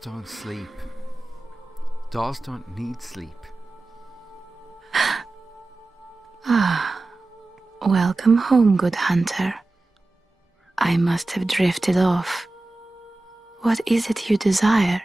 Dolls don't sleep. Dolls don't need sleep. Ah, welcome home, good hunter. I must have drifted off. What is it you desire?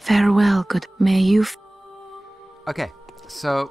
Farewell, good. May you. F- Okay, so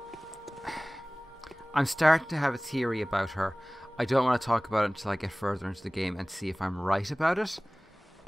I'm starting to have a theory about her. I don't want to talk about it until I get further into the game and see if I'm right about it.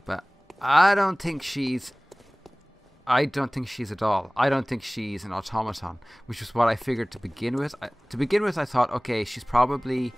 But I don't think she's. I don't think she's a doll. I don't think she's an automaton, which is what I figured to begin with. I, to begin with, I thought, okay, she's probably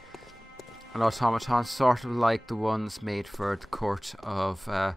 an automaton, sort of like the ones made for the court of uh,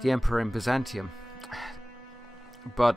the Emperor in Byzantium. But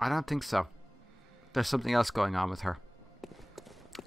I don't think so. There's something else going on with her.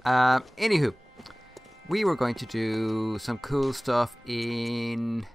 Um, anywho, we were going to do some cool stuff in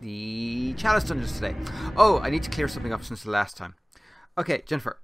the Chalice Dungeons today. Oh, I need to clear something up since the last time. Okay, Jennifer.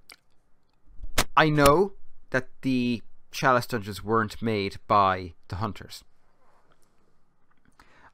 I know that the Chalice Dungeons weren't made by the Hunters.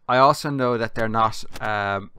I also know that they're not um,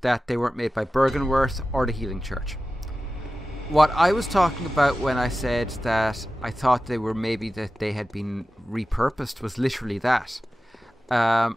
that they weren't made by Byrgenwerth or the Healing Church. What I was talking about when I said that I thought they were maybe that they had been repurposed was literally that. Um,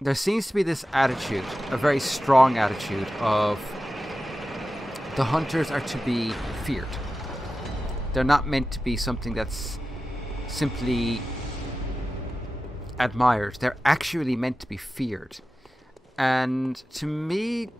there seems to be this attitude, a very strong attitude of the hunters are to be feared. They're not meant to be something that's simply admired. They're actually meant to be feared. And to me,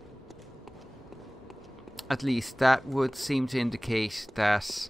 at least, that would seem to indicate that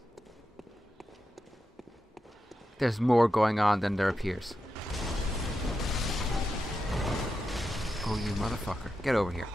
there's more going on than there appears. Oh, you motherfucker. Get over here.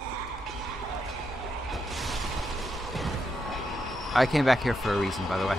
I came back here for a reason, by the way.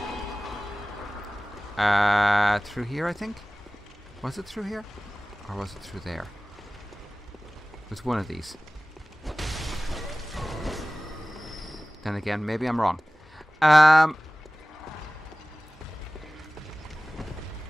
Uh, through here, I think? Was it through here? Or was it through there? It was one of these. Then again, maybe I'm wrong. Um.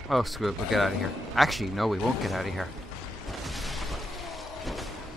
Oh, screw it. We'll get out of here. Actually, no, we won't get out of here.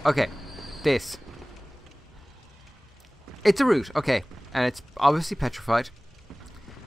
Okay. This. It's a root, okay. And it's obviously petrified.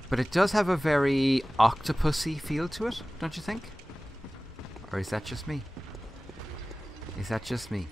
But it does have a very octopusy feel to it, don't you think? Or is that just me? Is that just me?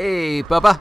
Hey, Bubba.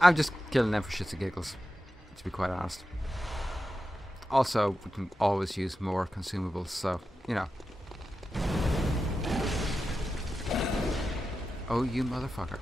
I'm just killing them for shits and giggles, to be quite honest. Also, we can always use more consumables, so, you know. Oh, you motherfucker.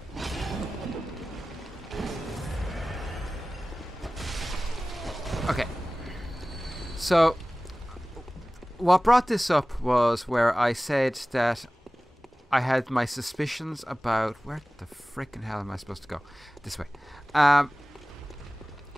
So, what brought this up was where I said that I had my suspicions about where the frickin' hell am I supposed to go? This way. Um,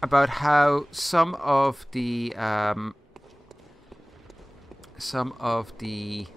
about how some of the um, some of the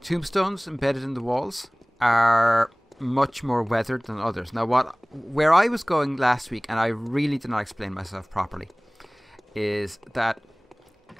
tombstones embedded in the walls are much more weathered than others. Now, what where I was going last week, and I really did not explain myself properly, is that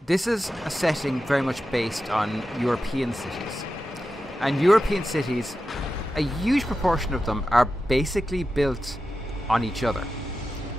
this is a setting very much based on European cities, and European cities, a huge proportion of them are basically built on each other.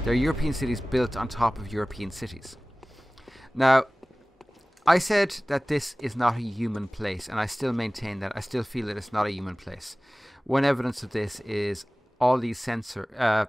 They're European cities built on top of European cities. Now, I said that this is not a human place, and I still maintain that. I still feel that it's not a human place. One evidence of this is all these censer, uh,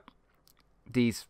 these,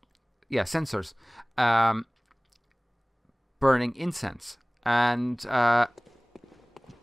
yeah, censers, um, burning incense, and uh,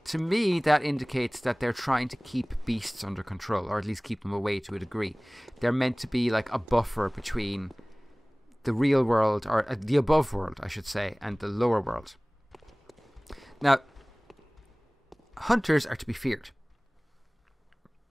to me that indicates that they're trying to keep beasts under control, or at least keep them away to a degree. They're meant to be like a buffer between the real world, or uh, the above world, I should say, and the lower world. Now, hunters are to be feared.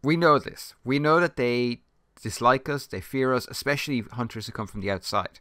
We know this. We know that they dislike us, they fear us, especially hunters who come from the outside.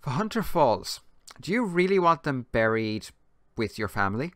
For Hunter Falls, do you really want them buried with your family?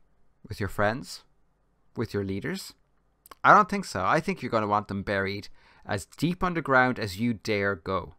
with your friends, with your leaders? I don't think so. I think you're going to want them buried as deep underground as you dare go.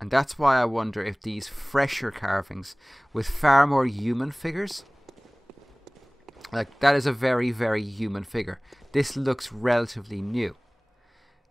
And that's why I wonder if these fresher carvings with far more human figures like that is a very very human figure. This looks relatively new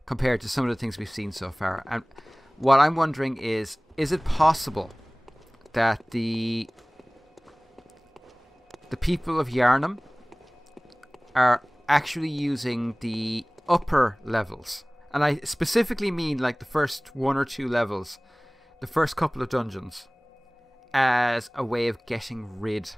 compared to some of the things we've seen so far. And what I'm wondering is is it possible that the the people of Yharnam are actually using the upper levels. And I specifically mean like the first one or two levels, the first couple of dungeons, as a way of getting rid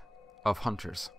of hunters.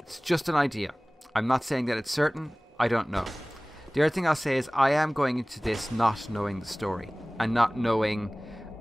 It's just an idea. I'm not saying that it's certain. I don't know. The other thing I'll say is I am going into this not knowing the story and not knowing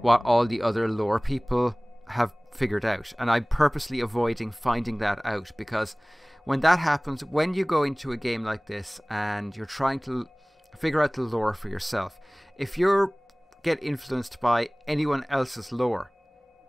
what all the other lore people have figured out. And I'm purposely avoiding finding that out because when that happens, when you go into a game like this and you're trying to figure out the lore for yourself, if you get influenced by anyone else's lore,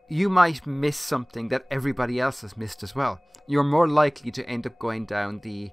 you might miss something that everybody else has missed as well. You're more likely to end up going down the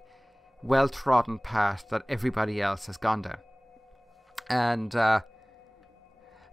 well trodden path that everybody else has gone down. And uh,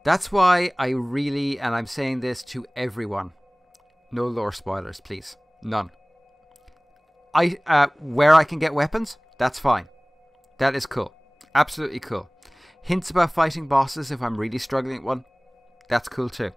that's why I really, and I'm saying this to everyone no lore spoilers, please. None. I uh, Where I can get weapons, that's fine. That is cool. Absolutely cool. Hints about fighting bosses if I'm really struggling at one, that's cool too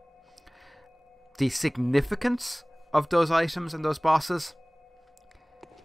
the significance of those items and those bosses,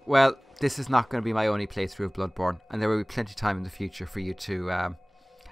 well, this is not going to be my only playthrough of Bloodborne, and there will be plenty of time in the future for you to um,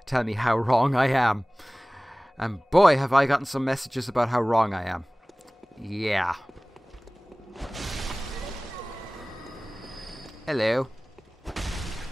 tell me how wrong I am. And boy, have I gotten some messages about how wrong I am. Yeah. Hello.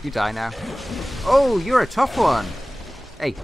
You die now. Oh, you're a tough one. Hey,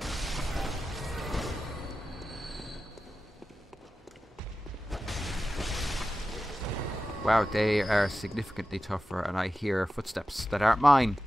Wow, they are significantly tougher, and I hear footsteps that aren't mine.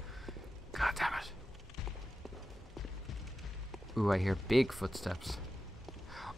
God damn it. Ooh, I hear big footsteps.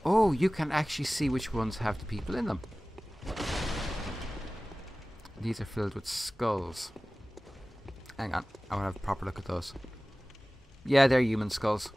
Oh, you can actually see which ones have the people in them. These are filled with skulls. Hang on, I want to have a proper look at those. Yeah, they're human skulls.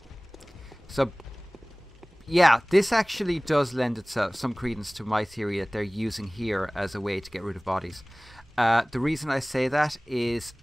So yeah, this actually does lend itself some credence to my theory that they're using here as a way to get rid of bodies. Uh, the reason I say that is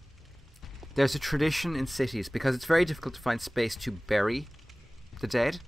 there's a tradition in cities because it's very difficult to find space to bury the dead.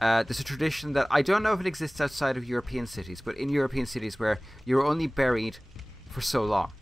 Uh, there's a tradition that I don't know if it exists outside of European cities, but in European cities where you're only buried for so long,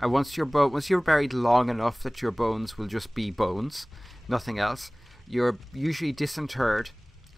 and once you're once you're buried long enough that your bones will just be bones, nothing else, you're usually disinterred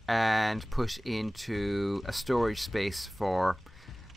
and put into a storage space for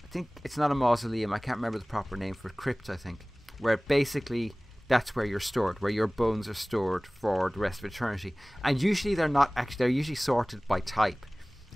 I think it's not a mausoleum, I can't remember the proper name for it, crypt I think. Where basically that's where you're stored, where your bones are stored for the rest of eternity. And usually they're not actually they're usually sorted by type.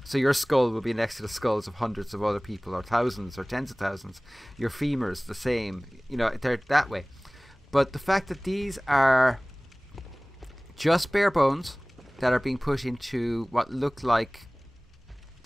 So your skull will be next to the skulls of hundreds of other people, or thousands, or tens of thousands. Your femurs the same. You know, they're that way. But the fact that these are just bare bones, that are being put into what look like,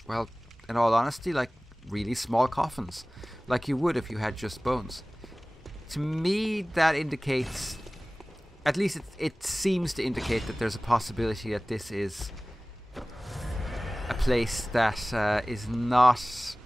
well, in all honesty, like really small coffins, like you would if you had just bones. To me, that indicates, at least it, it seems to indicate that there's a possibility that this is a place that uh, is not,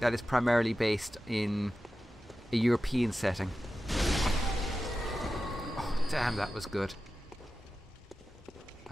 that is primarily based in a European setting. Oh, damn, that was good.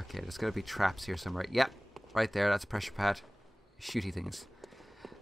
Okay, there's going to be traps here somewhere. Yep, right there. That's a pressure pad. Shooty things.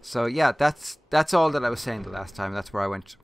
So yeah, that's that's all that I was saying the last time. That's where I went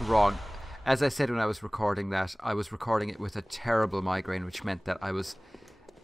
wrong. As I said when I was recording that, I was recording it with a terrible migraine, which meant that I was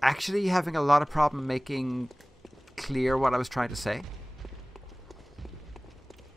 actually having a lot of problem making clear what I was trying to say.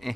Eh.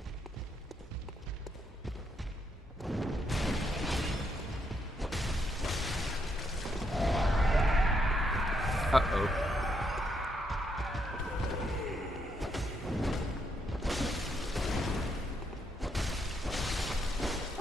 Uh-oh.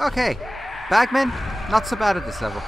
Okay, Bagman, not so bad at this level.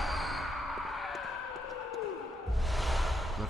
Blood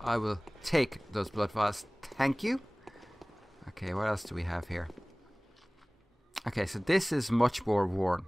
I will take those blood vials. Thank you. Okay, what else do we have here? Okay, so this is much more worn.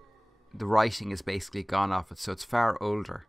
The writing is basically gone off it, so it's far older.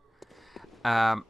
Um,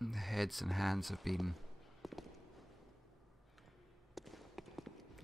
the heads and hands have been.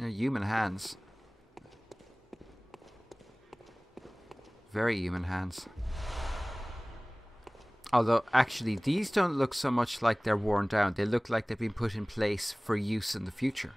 They're human hands. Very human hands. Although, actually, these don't look so much like they're worn down. They look like they've been put in place for use in the future.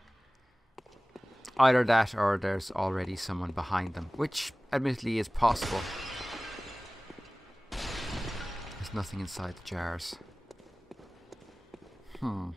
Either that or there's already someone behind them, which admittedly is possible. There's nothing inside the jars. Hmm.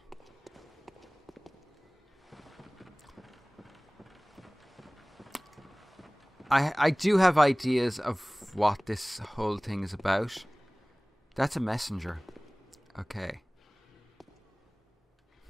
I I do have ideas of what this whole thing is about. That's a messenger. Okay.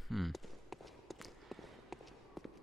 Hmm.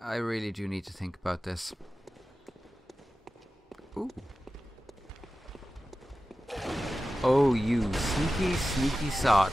I really do need to think about this. Ooh. Oh, you sneaky, sneaky sod.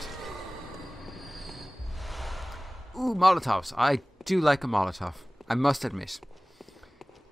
Ooh, Molotovs. I do like a Molotov. I must admit.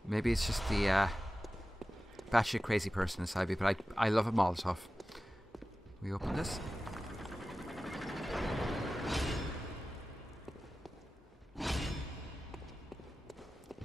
Maybe it's just the uh, batshit crazy person inside me, but I, I love a Molotov. We open this.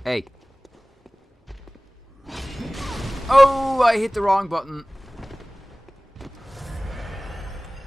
Hey. Oh, I hit the wrong button.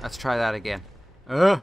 Let's try that again. Uh.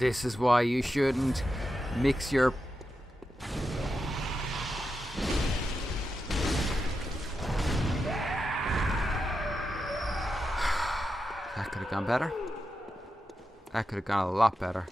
This is why you shouldn't mix your That could have gone better. That could have gone a lot better.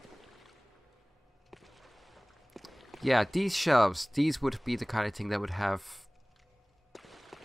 Yeah, these shelves, these would be the kind of thing that would have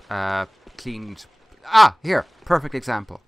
uh, cleaned... Ah, here, perfect example.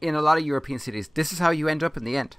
In a lot of European cities, this is how you end up in the end.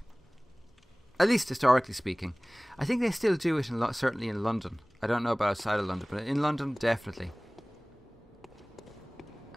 At least historically speaking. I think they still do it, in certainly in London. I don't know about outside of London, but in London, definitely.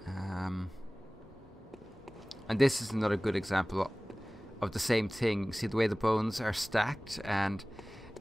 Um, and this is another good example of the same thing. See the way the bones are stacked, and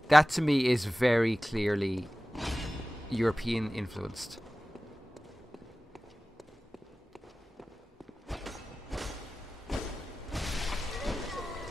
that to me is very clearly European influenced.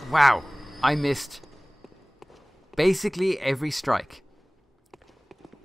Wow, I missed basically every strike.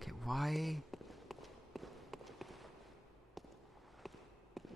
Okay, why?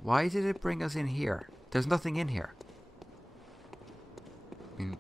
Why did it bring us in here? There's nothing in here.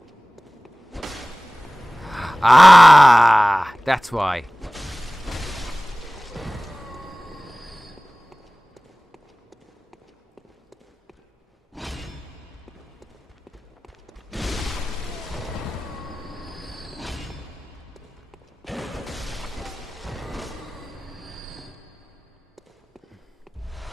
Ah, that's why.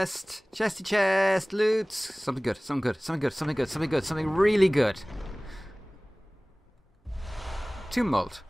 Chest, chesty chest, loot. Something good, something good, something good, something good, something good, something really good. Tomb Mold.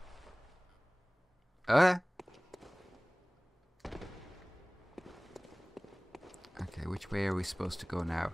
Uh. Okay, which way are we supposed to go now?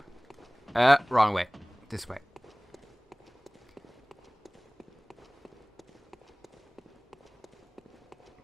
Uh, wrong way. This way.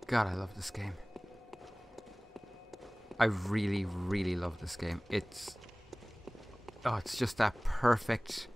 God, I love this game. I really, really love this game. It's oh, it's just that perfect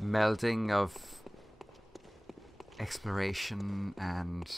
melding of exploration and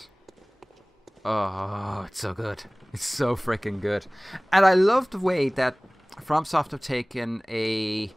oh, it's so good. It's so freaking good, and I love the way that FromSoft have taken a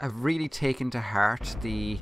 have really taken to heart the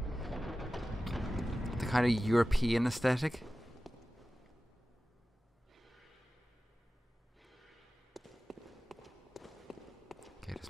the kind of European aesthetic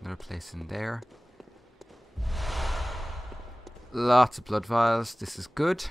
another place in there. Lots of blood vials. This is good.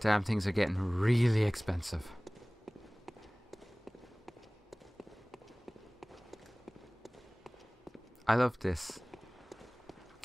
Damn things are getting really expensive. I love this.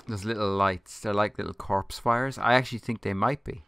Those little lights. They're like little corpse fires. I actually think they might be.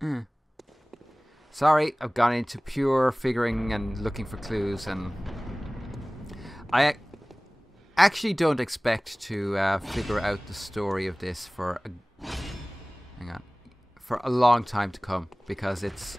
Mm. Sorry, I've gone into pure figuring and looking for clues, and I actually don't expect to uh, figure out the story of this for a, hang on for a long time to come because it's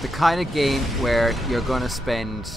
the kind of game where you're going to spend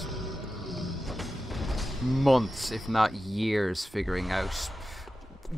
months, if not years, figuring out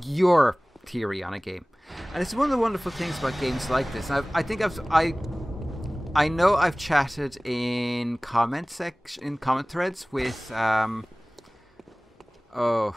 your theory on a game. And it's one of the wonderful things about games like this. I've, I think I've I I know I've chatted in comment section in comment threads with um oh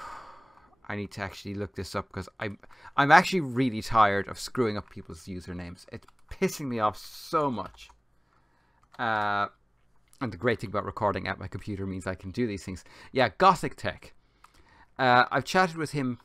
I need to actually look this up because I'm I'm actually really tired of screwing up people's usernames. It's pissing me off so much. Uh, and the great thing about recording at my computer means I can do these things. Yeah, Gothic Tech. Uh, I've chatted with him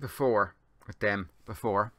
before, them before.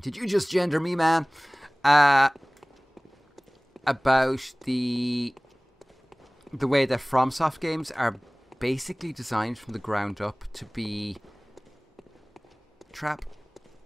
Did you just gender me, man? Uh, about the the way that FromSoft games are basically designed from the ground up to be trap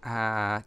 uh,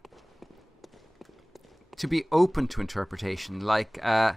to be open to interpretation like uh,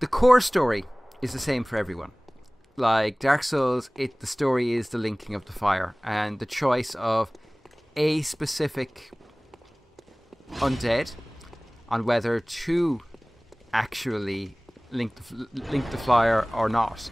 the core story is the same for everyone like Dark Souls it the story is the linking of the fire and the choice of a specific undead on whether to actually link the, link the flyer or not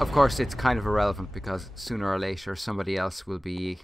of course, it's kind of irrelevant because sooner or later somebody else will be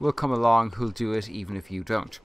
will come along who'll do it even if you don't.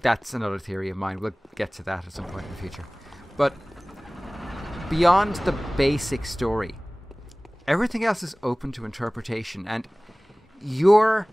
That's another theory of mine. We'll get to that at some point in the future. But beyond the basic story, everything else is open to interpretation and your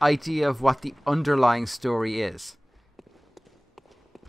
idea of what the underlying story is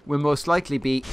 will most likely be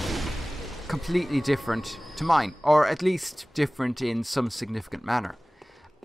completely different to mine, or at least different in some significant manner.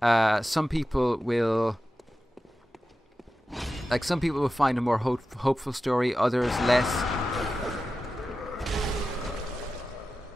Uh, some people will, like some people will find a more hope hopeful story, others less.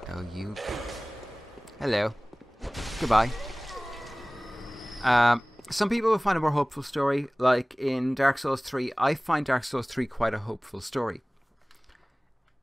Oh, you. Hello. Goodbye. Um, some people will find a more hopeful story, like in Dark Souls 3. I find Dark Souls 3 quite a hopeful story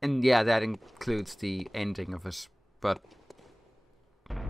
and yeah, that includes the ending of it, but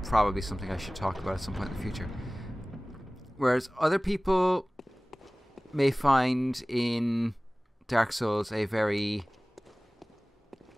probably something I should talk about at some point in the future. Whereas other people may find in Dark Souls a very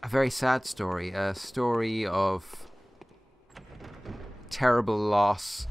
a very sad story, a story of terrible loss,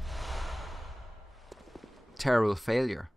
terrible failure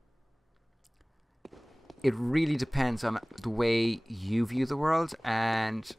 it really depends on the way you view the world and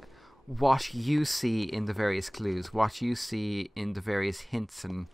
what you see in the various clues, what you see in the various hints and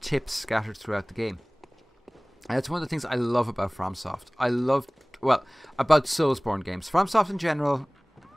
tips scattered throughout the game. And that's one of the things I love about FromSoft. I love, well, about Soulsborne games. FromSoft in general,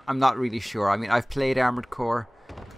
I'm not really sure. I mean, I've played Armored Core.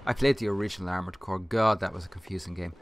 I played the original Armored Core. God, that was a confusing game.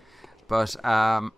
But um,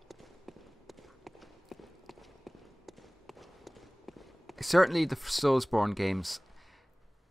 certainly the Soulsborne games,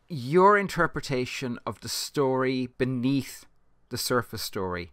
your interpretation of the story beneath the surface story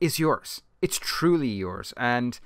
is yours. It's truly yours. And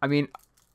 I mean,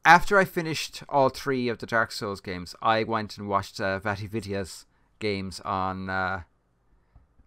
after I finished all three of the Dark Souls games, I went and watched uh, VaatiVidya's games on uh,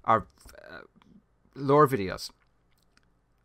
our uh, lore videos.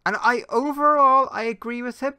And I overall I agree with him.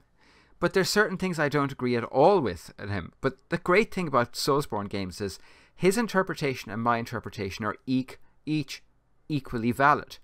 But there's certain things I don't agree at all with in him. But the great thing about Soulsborne games is his interpretation and my interpretation are each, each equally valid.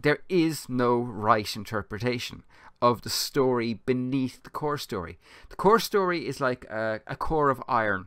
There is no right interpretation of the story beneath the core story. The core story is like a, a core of iron,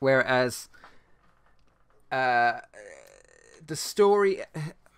whereas uh, the story.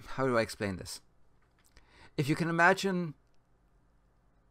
How do I explain this? If you can imagine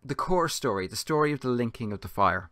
the core story, the story of the linking of the fire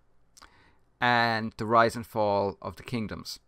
and the rise and fall of the kingdoms.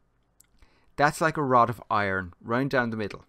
That's like a rod of iron round down the middle.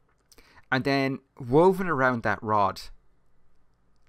And then woven around that rod,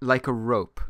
like a rope,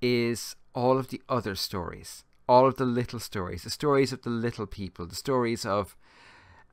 is all of the other stories, all of the little stories, the stories of the little people, the stories of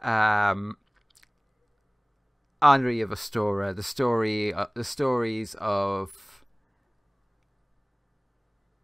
um, Anri of Astora, the story, uh, the stories of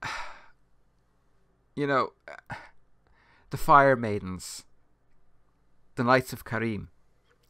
you know, the Fire Maidens, the Knights of Carim.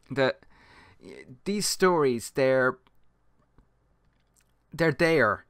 The these stories they're they're there,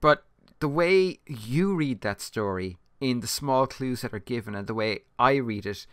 but the way you read that story in the small clues that are given and the way I read it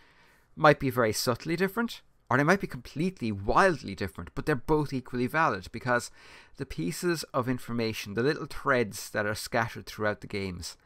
might be very subtly different or they might be completely wildly different, but they're both equally valid because the pieces of information, the little threads that are scattered throughout the games,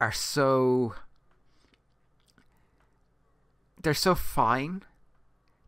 are so. They're so fine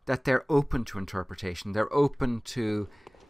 that they're open to interpretation. They're open to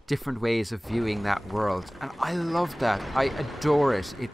different ways of viewing that world. And I love that. I adore it. It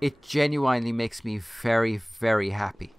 it genuinely makes me very, very happy.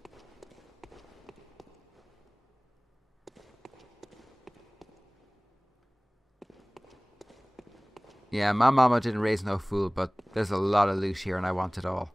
Yeah, my mama didn't raise no fool, but there's a lot of loot here and I want it all.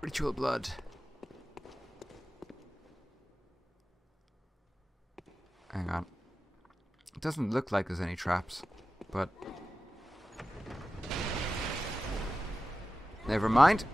Ritual blood. Hang on. It doesn't look like there's any traps, but... Never mind.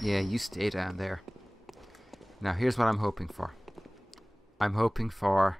Yeah, you stay down there. Now, here's what I'm hoping for. I'm hoping for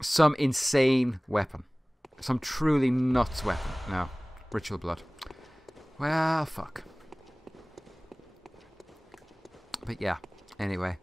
some insane weapon. Some truly nuts weapon. No. Ritual blood. Well, fuck. But yeah, anyway.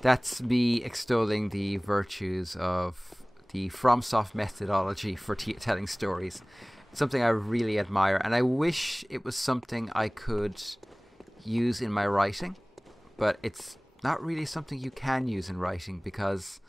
That's me extolling the virtues of the FromSoft methodology for telling stories. It's something I really admire, and I wish it was something I could use in my writing but it's not really something you can use in writing because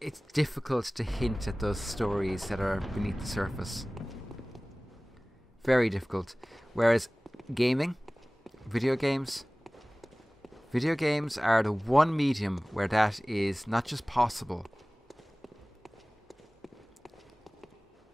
it's difficult to hint at those stories that are beneath the surface. Very difficult. Whereas gaming, video games, video games are the one medium where that is not just possible,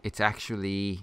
it's actually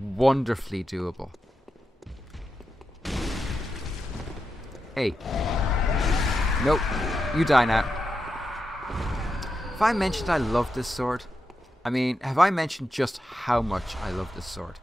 wonderfully doable. Hey. Nope. You die now. Have I mentioned I love this sword? I mean, have I mentioned just how much I love this sword?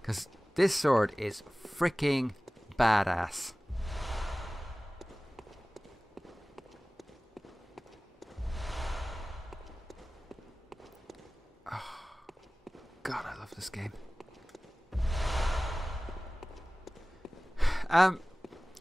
Because this sword is freaking badass. Oh, God, I love this game. Um,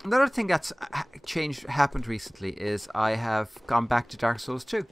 another thing that's uh, changed happened recently is I have gone back to Dark Souls 2,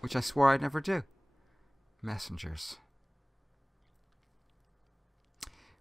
which I swore I'd never do. Messengers.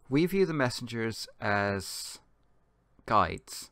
We view the messengers as guides.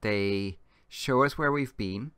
They show us where we've been.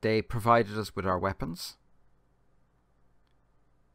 They provided us with our weapons.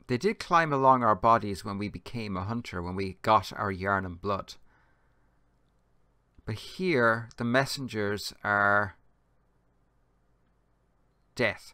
They did climb along our bodies when we became a hunter, when we got our Yharnam blood. But here, the messengers are death.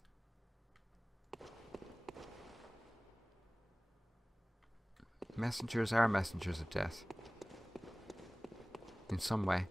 Messengers are messengers of death. In some way.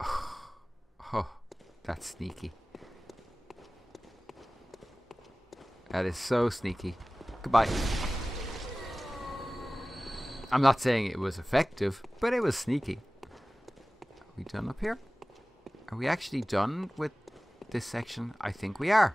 Oh, that's sneaky. That is so sneaky. Goodbye. I'm not saying it was effective, but it was sneaky. Are we done up here? Are we actually done with this section? I think we are.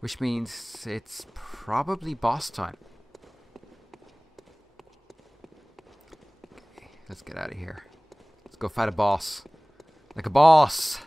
Which means it's probably boss time. Okay, let's get out of here. Let's go fight a boss. Like a boss!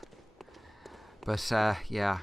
But, uh, yeah.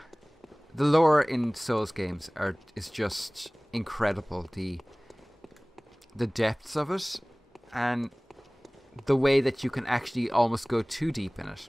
The lore in Souls games are is just incredible. The the depths of it and the way that you can actually almost go too deep in it.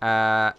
Uh,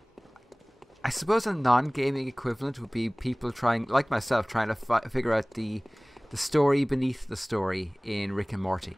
I suppose a non-gaming equivalent would be people trying, like myself, trying to fi figure out the the story beneath the story in Rick and Morty.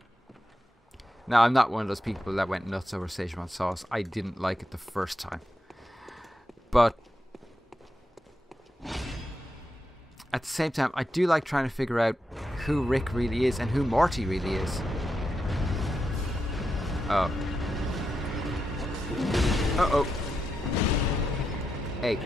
Now, I'm not one of those people that went nuts over Szechuan sauce. I didn't like it the first time. But at the same time, I do like trying to figure out who Rick really is and who Morty really is. Oh. Uh-oh. Hey.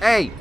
Hey!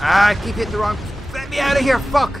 Ah, I keep hitting the wrong... Let me out of here, fuck!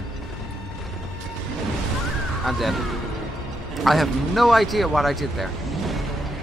I'm dead. I have no idea what I did there.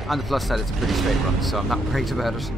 On the plus side, it's a pretty straight run, so I'm not worried about it.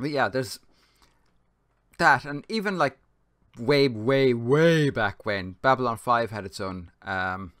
But yeah, there's that, and even like way, way, way back when Babylon 5 had its own, um,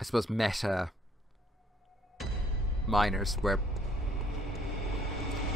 I suppose, meta miners where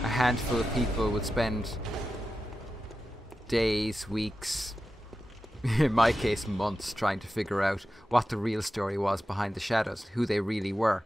a handful of people would spend days, weeks, in my case, months trying to figure out what the real story was behind the shadows, who they really were.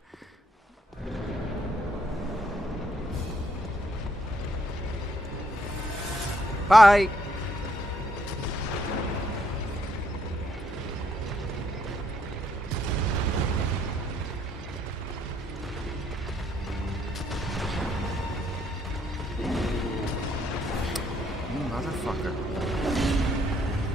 Bye!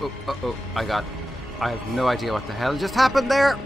Oh, uh oh, I got. I have no idea what the hell just happened there!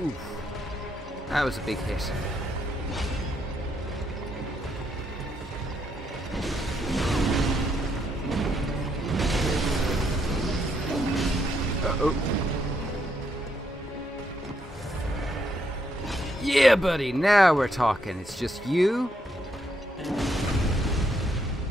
Oof. That was a big hit. Yeah, buddy, now we're talking. It's just you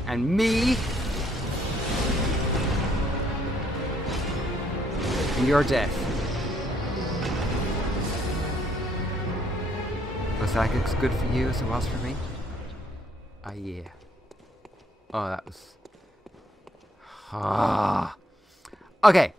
and me and your death. Was that as good for you as it was for me? Ah, yeah. Oh, that was... Ah. Okay.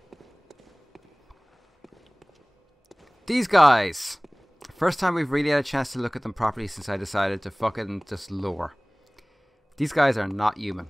These guys. First time we've really had a chance to look at them properly since I decided to fucking just lure. These guys are not human.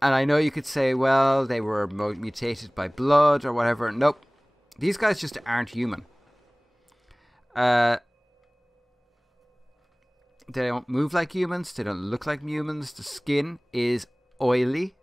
And I know you could say, well, they were mutated by blood or whatever. Nope. These guys just aren't human. Uh, they don't move like humans. They don't look like humans. The skin is oily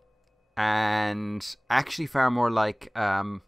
and actually far more like um,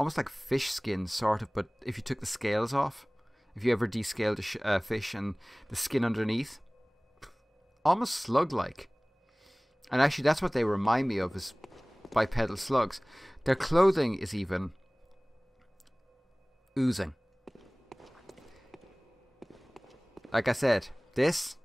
almost like fish skin, sort of. But if you took the scales off, if you ever descaled a uh, fish and the skin underneath, almost slug-like. And actually, that's what they remind me of is bipedal slugs. Their clothing is even oozing. Like I said, this,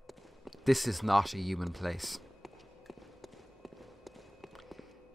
this is not a human place.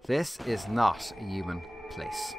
This is not a human place.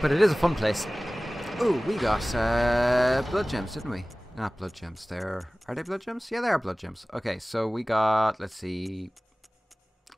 But it is a fun place. Ooh, we got uh, blood gems, didn't we? Not blood gems. They're are they blood gems? Yeah, they are blood gems. Okay, so we got. Let's see.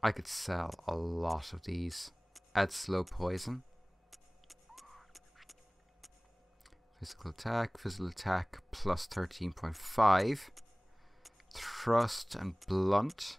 I could sell a lot of these. Add slow poison. Physical attack, physical attack plus 13.5. Thrust and blunt.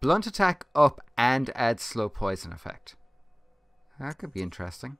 Blunt attack up and add slow poison effect. That could be interesting.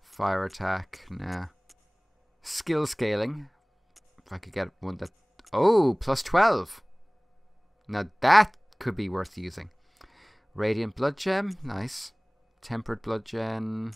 Fire attack, nah. Skill scaling. If I could get one that... Oh, plus 12. Now that could be worth using. Radiant Blood Gem, nice. Tempered Blood Gem.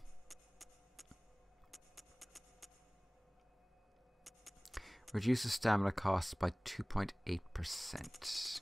Reduces stamina costs by 2.8%.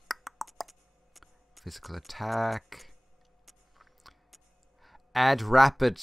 Physical attack. Add rapid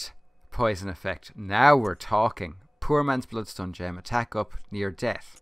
poison effect. Now we're talking. Poor man's bloodstone gem. Attack up near death.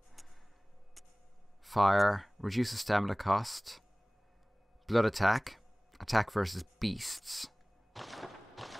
Fire. Reduces stamina cost. Blood attack. Attack versus beasts.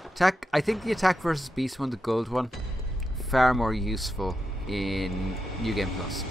Attack. I think the attack versus beast one, the gold one, far more useful in New Game Plus.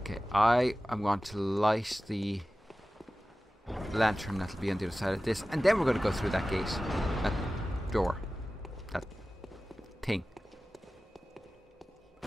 Okay, I am going to light the lantern that'll be on the other side of this, and then we're going to go through that gate, that door, that thing.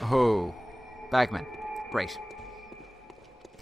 Oh, bagman, great.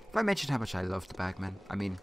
If I mentioned how much I love the Bagman, I mean,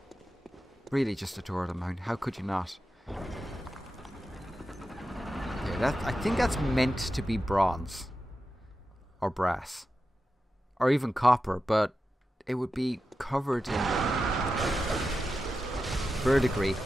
really just adore them. How could you not? That I think that's meant to be bronze or brass or even copper, but it would be covered in verdigris.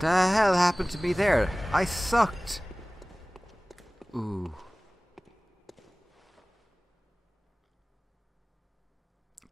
The hell happened to me there? I sucked. Ooh.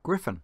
Griffin.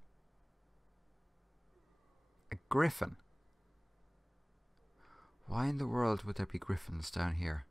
A griffin. Why in the world would there be griffins down here?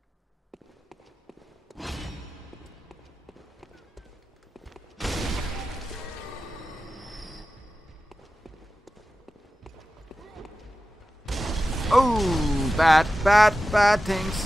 Oh, bad, bad, bad things.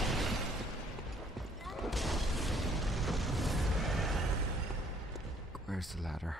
Where's the ladder?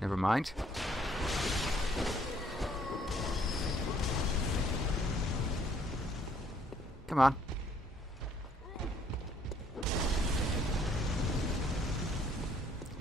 Never mind. Come on.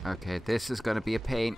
Okay, this is going to be a pain.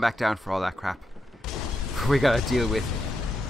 Come back down for all that crap. We gotta deal with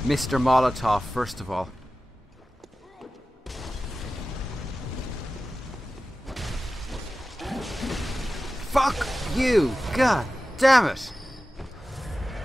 Mr. Molotov first of all. Fuck you! God damn it!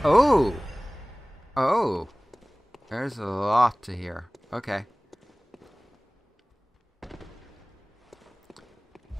Oh! Oh! There's a lot to hear. Okay.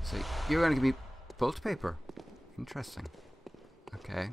So you're gonna give me bolt paper. Interesting. Okay.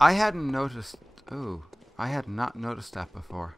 I hadn't noticed... Oh, I had not noticed that before.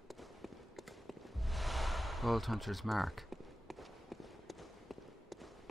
Bolt Hunter's Mark.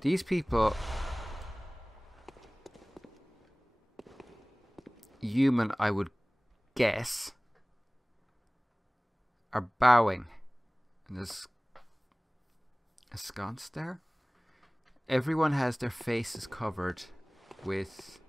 These people... Human, I would guess, are bowing. And there's a sconce there? Everyone has their faces covered with...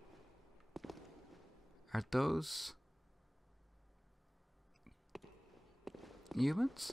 Are those... Humans?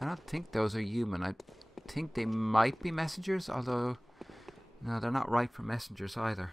I don't think those are human. I think they might be messengers, although... No, they're not right for messengers either.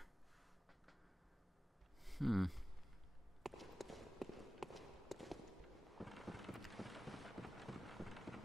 Hmm.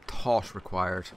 Thought required.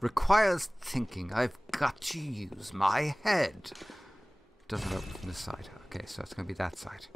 Requires thinking. I've got to use my head. Doesn't open from this side. Okay, so it's going to be that side.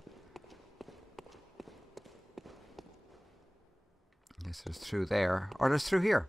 This is through there. Or there's through here.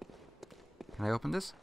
Can I open this?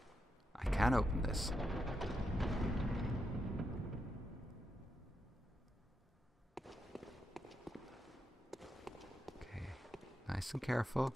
I can open this. Okay. Nice and careful.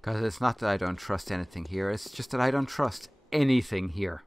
Because it's not that I don't trust anything here, it's just that I don't trust anything here.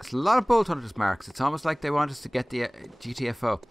There's a lot of bolt hunters marks. It's almost like they want us to get the uh, GTFO.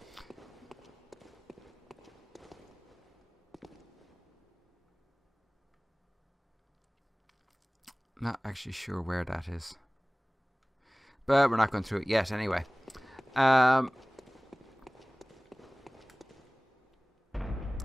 Not actually sure where that is. But we're not going through it yet anyway. Um,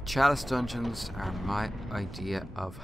Chalice dungeons are my idea of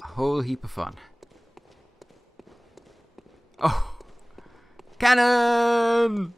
a whole heap of fun. Oh! Cannon!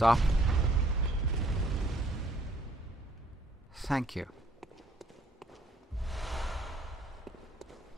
Stop. Thank you.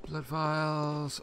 Blood vials.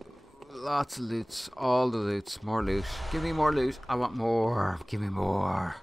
Lots of loots. All the loots. More loot. Give me more loot. I want more. Give me more.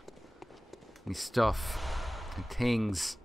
Give me stuff. And things.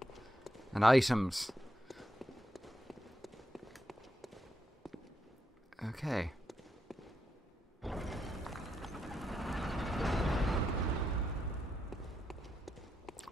And items. Okay.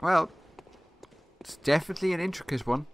Well, it's definitely an intricate one.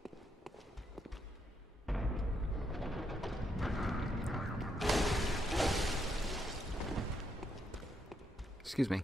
Excuse me.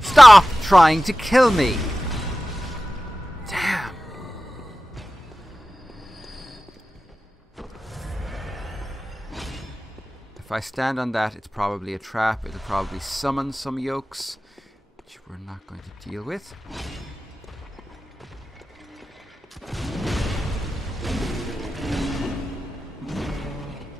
Stop trying to kill me! Damn. If I stand on that, it's probably a trap. It'll probably summon some yokes, which we're not going to deal with.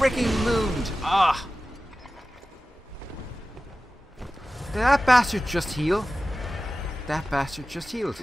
Freaking moons! Ah! Did that bastard just heal? That bastard just healed.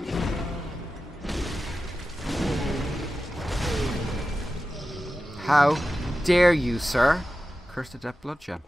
How dare you, sir? Cursed Adept Blood Gem.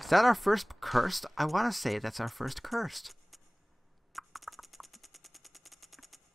Is that our first cursed? I want to say that's our first cursed.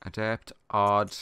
Adept, odd,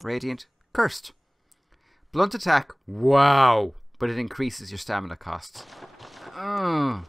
radiant, cursed. Blunt attack, wow, but it increases your stamina costs. Mm.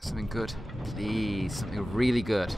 Something good, please, something really good.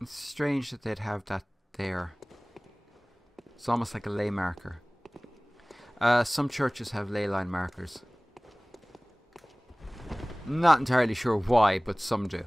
It's strange that they'd have that there. It's almost like a ley marker. Uh, some churches have ley line markers. Not entirely sure why, but some do.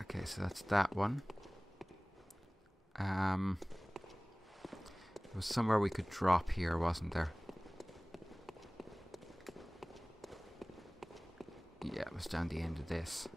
Okay, so that's that one. Um, there was somewhere we could drop here, wasn't there? Yeah, it was down the end of this.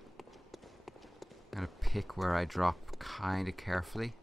I'm gonna pick where I drop kind of carefully.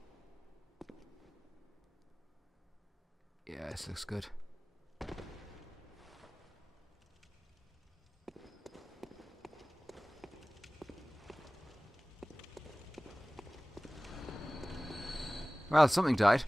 Yeah, this looks good. Well, something died.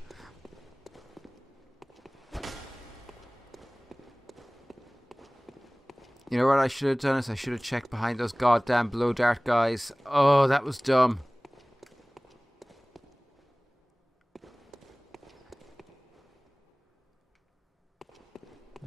You know what I should have done is I should have checked behind those goddamn blow dart guys. Oh, that was dumb.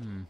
Hmm.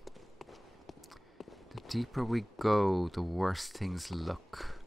The deeper we go, the worse things look.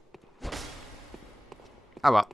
Oh well.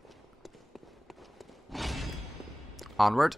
Onward.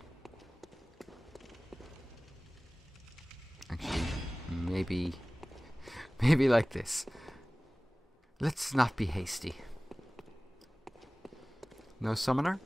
Actually, maybe... Maybe like this. Let's not be hasty. No summoner?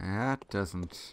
That doesn't...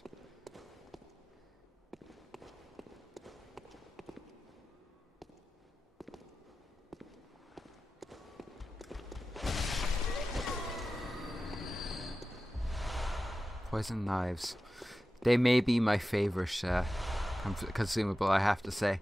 Poison knives. They may be my favorite uh, consumable, I have to say.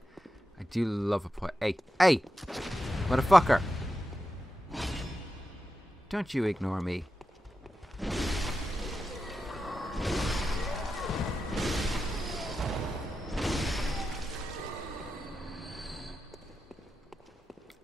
I do love a point. Hey, hey! Motherfucker! Don't you ignore me.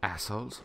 Assholes.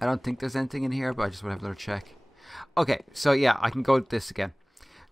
I don't think there's anything in here, but I just want to have another check. Okay, so yeah, I can go with this again.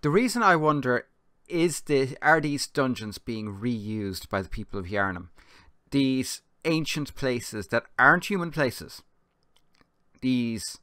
The reason I wonder is the are these dungeons being reused by the people of Yharnam? These ancient places that aren't human places. These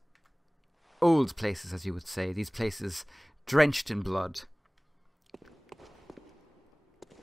old places, as you would say. These places drenched in blood.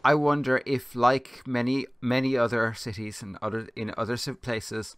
I wonder if, like many many other cities and other in other places,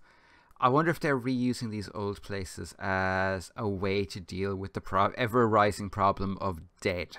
I wonder if they're reusing these old places as a way to deal with the ever rising problem of dead.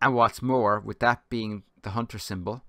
And what's more, with that being the hunter symbol.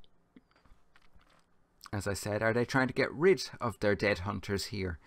As I said, are they trying to get rid of their dead hunters here?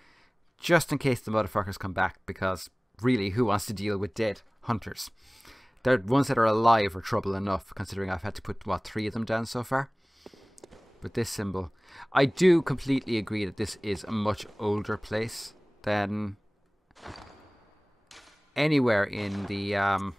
Just in case the motherfuckers come back, because really, who wants to deal with dead hunters? The ones that are alive are trouble enough, considering I've had to put, what, three of them down so far? But this symbol. I do completely agree that this is a much older place than anywhere in the um,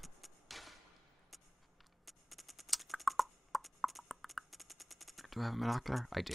Do I have a monocular? I do.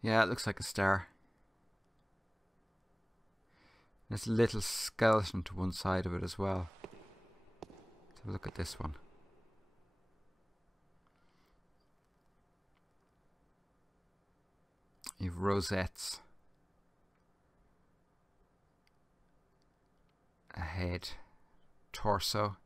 Yeah, it looks like a star. There's a little skeleton to one side of it as well. Have look at this one. You've rosettes. A head torso,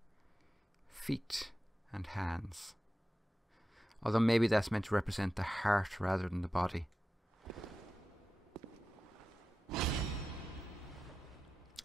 feet, and hands. Although maybe that's meant to represent the heart rather than the body.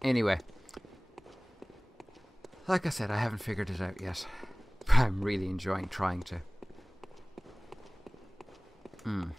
Anyway, like I said, I haven't figured it out yet, but I'm really enjoying trying to. Hmm.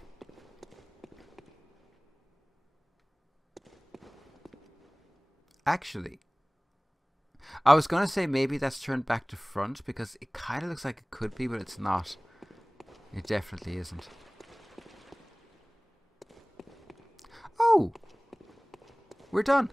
Actually, I was going to say maybe that's turned back to front because it kind of looks like it could be, but it's not. It definitely isn't. Oh! We're done.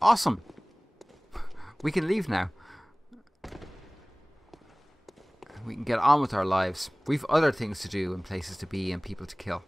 Awesome. We can leave now. We can get on with our lives. We've other things to do and places to be and people to kill.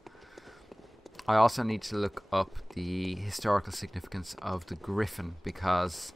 I also need to look up the historical significance of the griffin because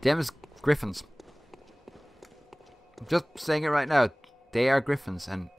them is griffins. I'm just saying it right now. They are griffins and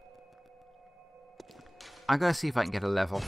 I'm going to see if I can get a level.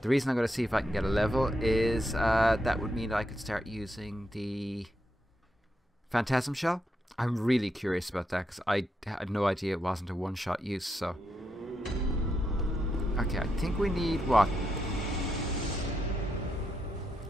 The reason I'm going to see if I can get a level is uh, that would mean I could start using the Phantasm Shell. I'm really curious about that because I had no idea it wasn't a one-shot use, so... Okay, I think we need what?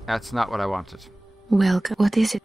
That's not what I wanted. Welcome. What is it?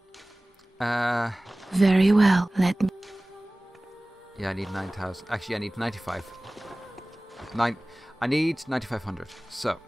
Uh. Very well. Let me. Yeah, I need 9,000. Actually, I need 95. Nine. I need 9,500. So,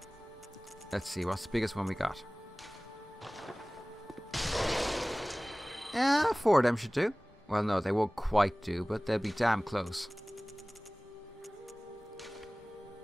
let's see. What's the biggest one we got? Yeah, four of them should do. Well, no, they won't quite do, but they'll be damn close.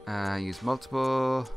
Uh, use multiple.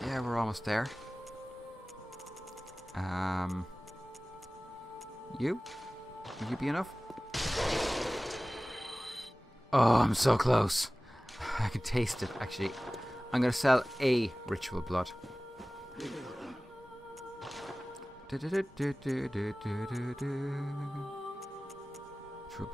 Yeah, we're almost there. Um, you? Will you be enough? Oh, I'm so close. I can taste it, actually. I'm going to sell a ritual blood. Ritual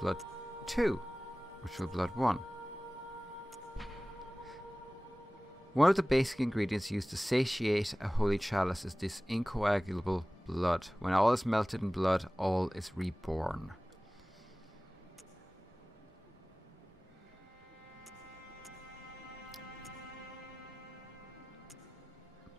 blood 2. Ritual Blood 1. One of the basic ingredients used to satiate a holy chalice is this incoagulable blood. When all is melted in blood, all is reborn.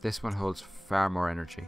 This one holds far more energy.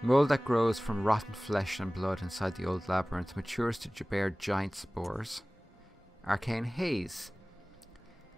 Mold that grows from rotten flesh and blood inside the old labyrinth matures to bear giant spores. Arcane haze.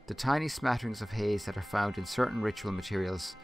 The tiny smatterings of haze that are found in certain ritual materials,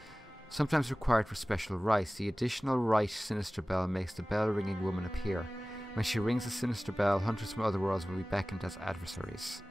sometimes required for special rites. The additional rite Sinister Bell makes the bell ringing woman appear. When she rings the sinister bell, hunters from other worlds will be beckoned as adversaries.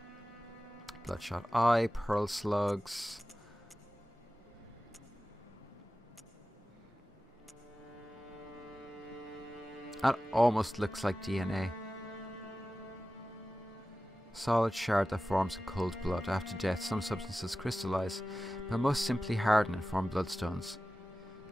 Bloodshot Eye, Pearl Slugs. That almost looks like DNA. Solid shard that forms in cold blood. After death, some substances crystallize, but most simply harden and form bloodstones.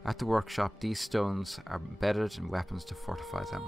At the workshop, these stones are embedded in weapons to fortify them.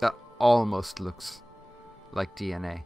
That almost looks like DNA.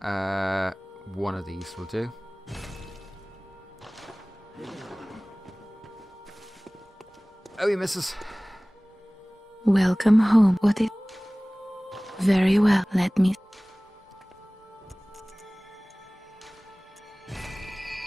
Uh, one of these will do. Oh, you missus. Welcome home. What is... Very well, let me...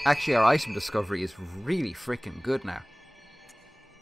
Actually, our item discovery is really freaking good now.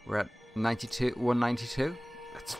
We're at 92, 192. That's...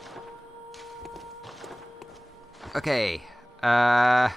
Okay. Uh...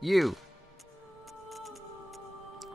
You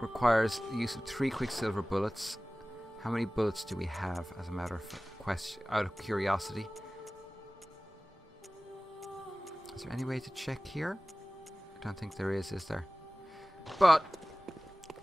requires the use of three quicksilver bullets. How many bullets do we have, as a matter of question, out of curiosity? Is there any way to check here? I don't think there is, is there? But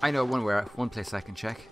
I know one where one place I can check.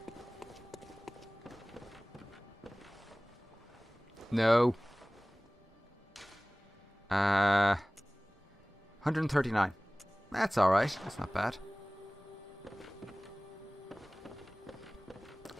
No. Uh 139. That's alright. That's not bad.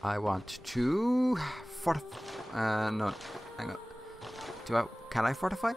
I want to fortify. Uh, no, hang on. Do I? Can I fortify?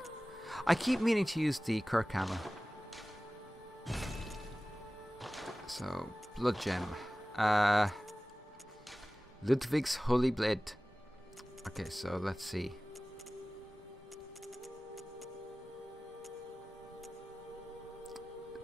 I keep meaning to use the Kirkhammer. So blood gem. Uh, Ludwig's holy blade. Okay, so let's see.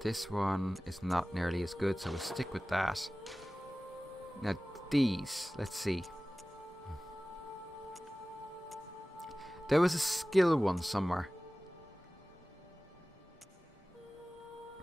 This one is not nearly as good, so we'll stick with that. Now these, let's see. There was a skill one somewhere.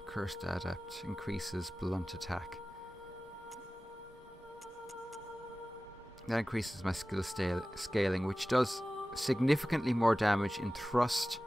Cursed Adept increases blunt attack. That increases my skill scaling, which does significantly more damage in thrust.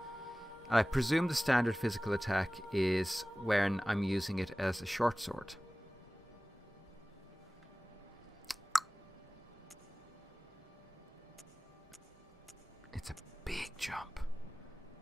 And I presume the standard physical attack is when I'm using it as a short sword.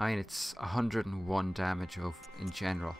I mean, it's 101 damage of in general.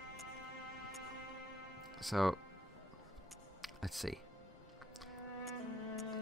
So, let's see.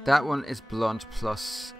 That one is blunt plus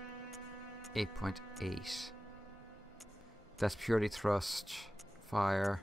8.8. That's purely thrust, fire,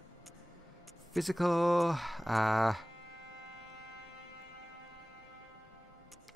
physical. Uh,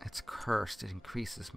it's cursed. It increases.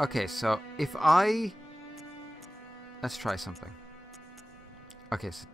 Okay, so if I let's try something. Okay, so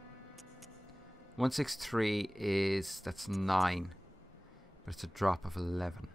163 is that's 9 but it's a drop of 11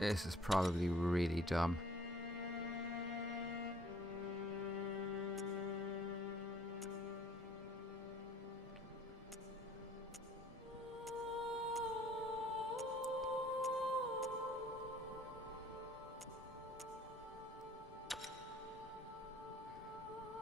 this is probably really dumb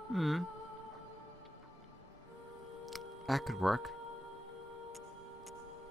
Hmm. That could work.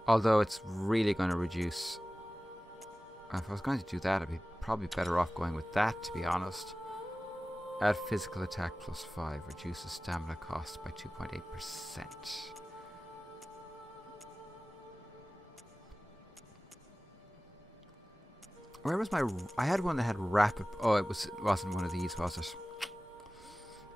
Although it's really going to reduce. If I was going to do that, I'd be probably better off going with that, to be honest. Add physical attack plus 5. Reduces stamina cost by 2.8%. Where was my... I had one that had rapid... Oh, it, was, it wasn't one of these, was it?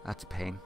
That's a pain.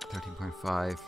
13.5.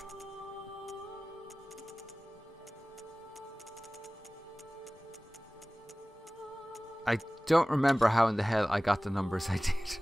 I don't remember how in the hell I got the numbers I did.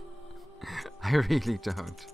I really don't.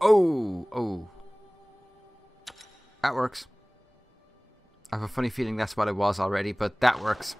Oh, oh. That works. I have a funny feeling that's what it was already, but that works.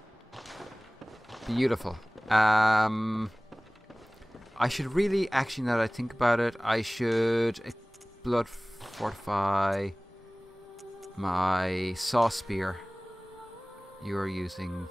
Beautiful. Um, I should really, actually, now that I think about it, I should blood fortify my saw spear. You're using.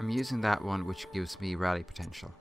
I'm using that one, which gives me rally potential.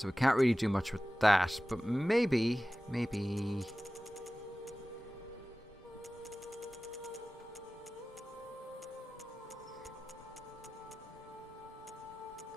So we can't really do much with that, but maybe, maybe...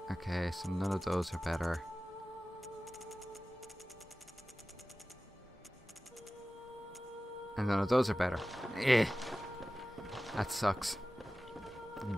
Okay, so none of those are better. And none of those are better. Eh. That sucks.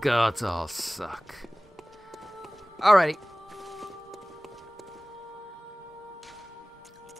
Gods all suck. Alrighty.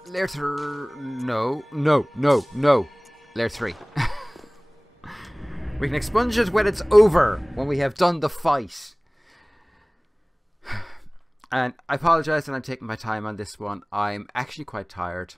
Layer 3. No, no, no, no. Layer 3. we can expunge it when it's over, when we have done the fight. And I apologize that I'm taking my time on this one. I'm actually quite tired.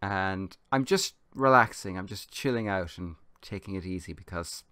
And I'm just relaxing. I'm just chilling out and taking it easy because,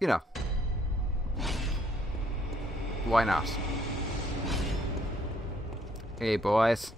you know, why not? Hey, boys.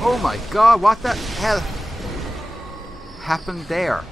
Oh my god, what the hell happened there?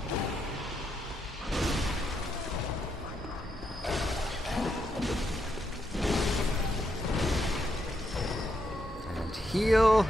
And heal,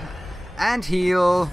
and heal.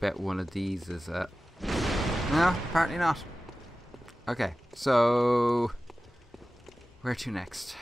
Bet one of these is a... No, apparently not. Okay, so... Where to next?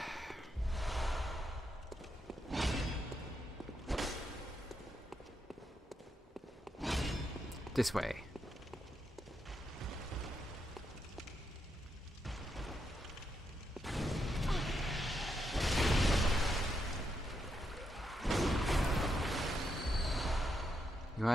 This way.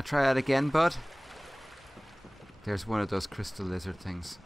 Try that again, bud? There's one of those crystal lizard things.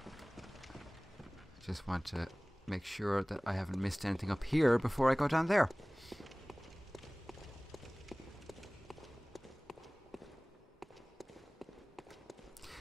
Just want to make sure that I haven't missed anything up here before I go down there.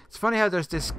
It's funny how there's this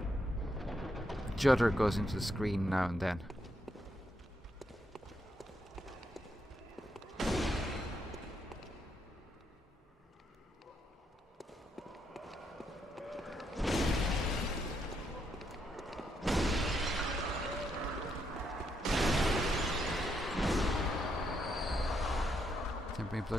judder goes into the screen now and then.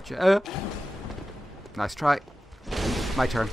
Bloodshed. Uh, nice try. My turn.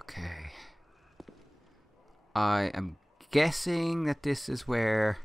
Okay. I am guessing that this is where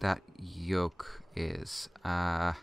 that yoke is. Uh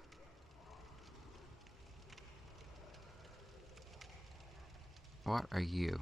What are you?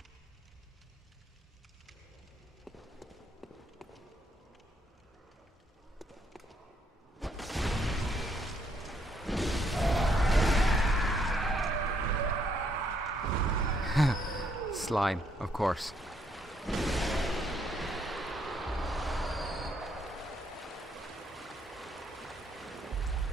Slime, of course.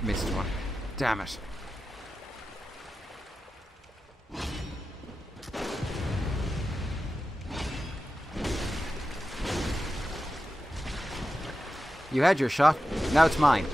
Missed one. Damn it. You had your shot. Now it's mine.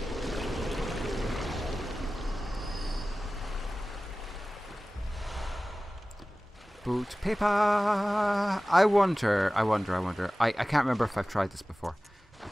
Bolt paper. I wonder. I wonder. I wonder. I, I can't remember if I've tried this before.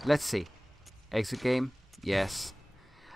Let's see. Exit game. Yes.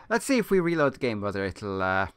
Let's see if we reload the game whether it'll uh,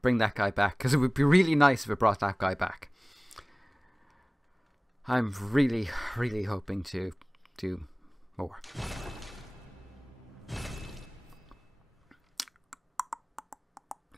bring that guy back. Because it would be really nice if it brought that guy back. I'm really, really hoping to do more.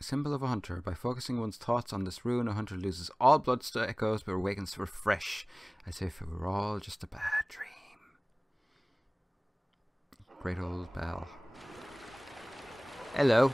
Symbol of a hunter. By focusing one's thoughts on this rune, a hunter loses all blood echoes but awakens to refresh, as if it were all just a bad dream. Great old bell. Hello.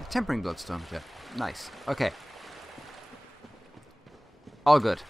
A Tempering bloodstone. Yeah. Nice. Okay. All good.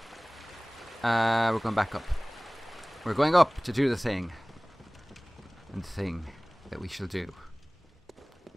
Uh, we're going back up. We're going up to do the thing. And the thing that we shall do.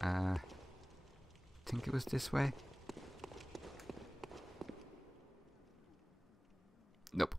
Uh, think it was this way? Nope.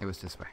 It was this way.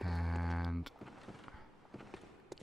And...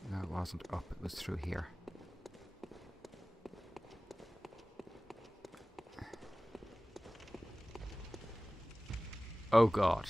No, it wasn't up. It was through here. Oh god.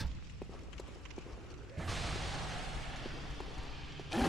Oh.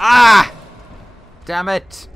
Ah! Damn it!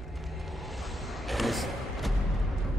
There's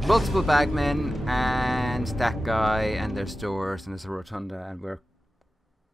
multiple bagmen and that guy and there's doors and there's a rotunda and we're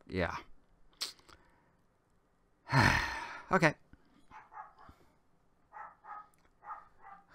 yeah. okay.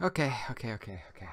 Okay, okay, okay, okay.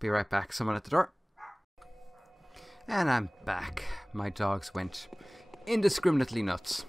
Be right back. Someone at the door. And I'm back. My dogs went indiscriminately nuts.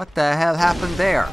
What the hell happened there?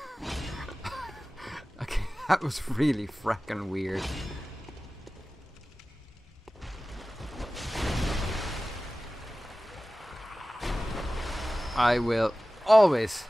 okay, that was really fracking weird. I will always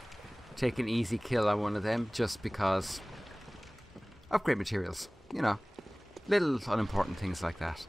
take an easy kill on one of them just because upgrade materials. You know, little unimportant things like that.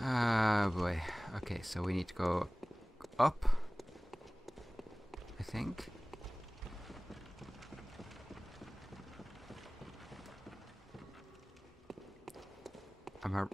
Ah, boy. Okay, so we need to go up. I think. Am I...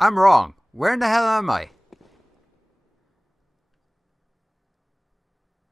I'm wrong. Where in the hell am I?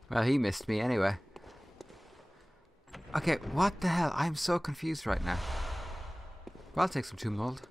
well, he missed me anyway. Okay, what the hell? I'm so confused right now. Well, I'll take some tomb mold.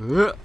Ugh.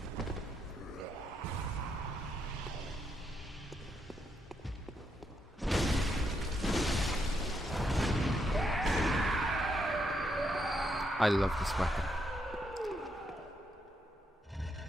I love this weapon.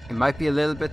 It might be a little bit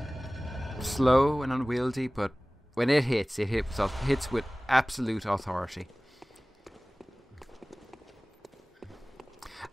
slow and unwieldy, but when it hits, it hits, hits with absolute authority.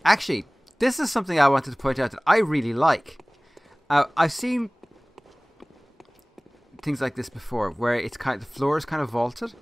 Actually, this is something I wanted to point out that I really like. Uh, I've seen things like this before, where it's kind of, the floor is kind of vaulted.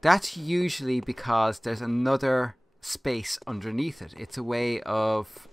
That's usually because there's another space underneath it. It's a way of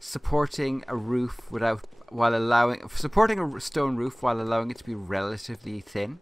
supporting a roof without while allowing supporting a stone roof while allowing it to be relatively thin.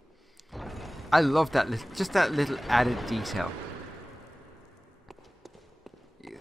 I love that little, just that little added detail.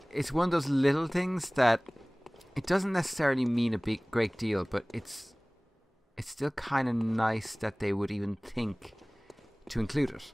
It's one of those little things that it doesn't necessarily mean a big great deal, but it's it's still kind of nice that they would even think to include it.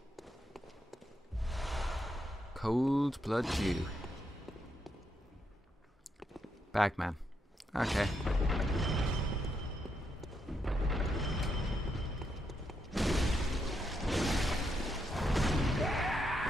Cold blood dew. Bagman. Okay.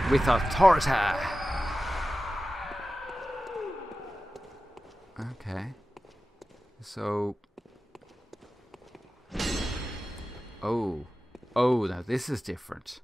With authority. Okay. So. Oh. Oh, now this is different.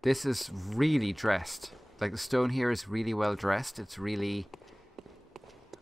This is really dressed. Like the stone here is really well dressed. It's really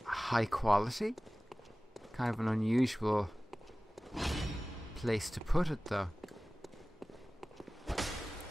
high quality. Kind of an unusual place to put it though.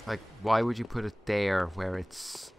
Like, why would you put it there where it's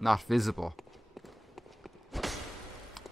not visible?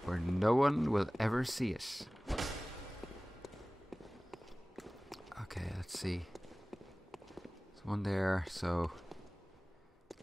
Where no one will ever see it. Okay, let's see. There's one there, so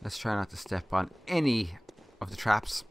let's try not to step on any of the traps.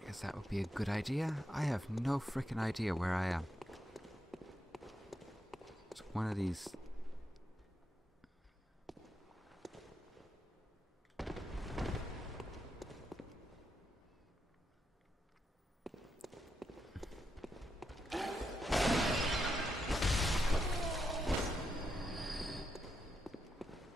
I guess that would be a good idea. I have no freaking idea where I am. It's one of these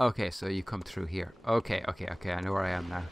Okay, so you come through here. Okay, okay, okay, I know where I am now.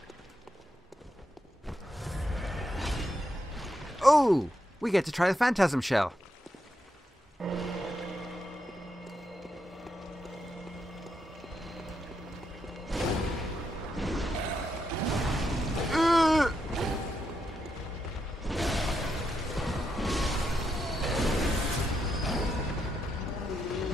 Oh! We get to try the Phantasm Shell.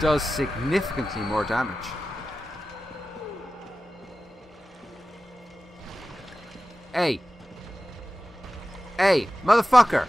Does significantly more damage. Hey. Hey, motherfucker!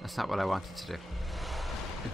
That's not what I wanted to do.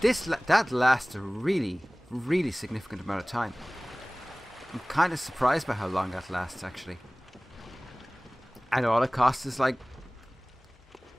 This that lasts a really, really significant amount of time. I'm kind of surprised by how long that lasts, actually. And all it costs is like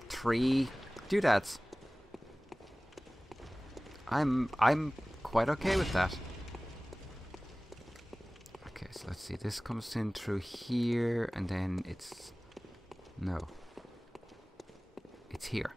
three doodads. I'm I'm quite okay with that. Okay, so let's see. This comes in through here, and then it's no. It's here.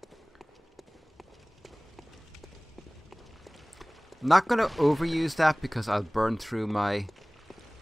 Not going to overuse that because I'll burn through my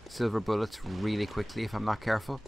silver bullets really quickly if I'm not careful.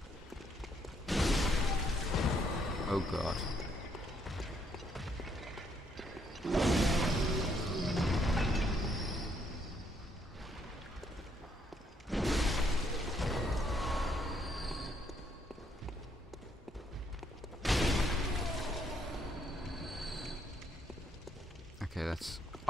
Oh god.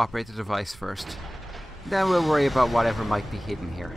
Operate the device first. Then we'll worry about whatever might be hidden here.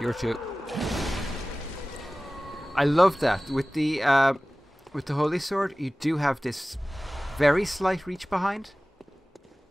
You're too. I love that with the uh, with the holy sword. You do have this very slight reach behind,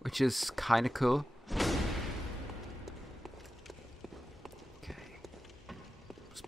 which is kind of cool.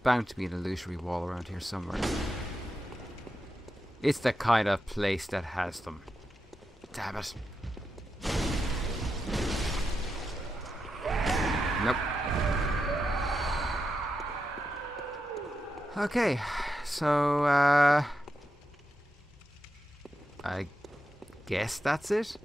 Bound to be an illusory wall around here somewhere. It's the kind of place that has them. Damn it. Nope. Okay, so, uh... I guess that's it?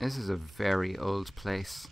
This is a very old place.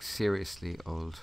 Like seriously old.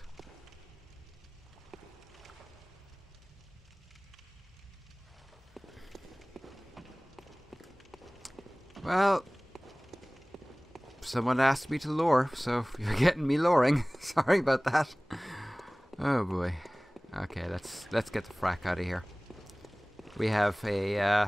Well, someone asked me to lore, so you're getting me loring. Sorry about that. Oh boy. Okay, let's let's get the frack out of here. We have a uh,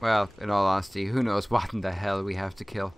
well, in all honesty, who knows what in the hell we have to kill.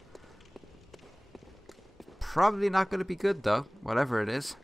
Probably not going to be good though, whatever it is.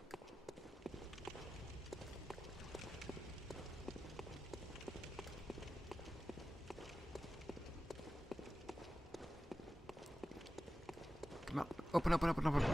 Come on, open, open, open, open.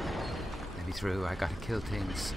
Let me through, I gotta kill things.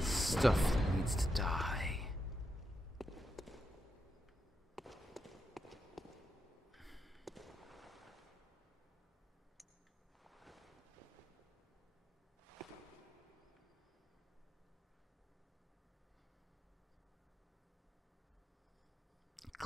Stuff that needs to die.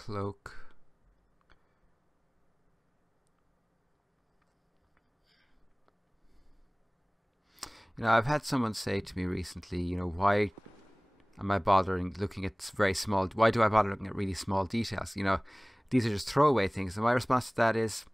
Cloak. You know, I've had someone say to me recently, you know, why am I bothering looking at very small, why do I bother looking at really small details? You know, these are just throwaway things. And my response to that is,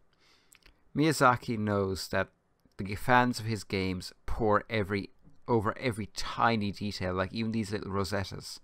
Miyazaki knows that the fans of his games pour every over every tiny detail, like even these little rosettas.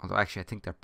Although actually, I think they're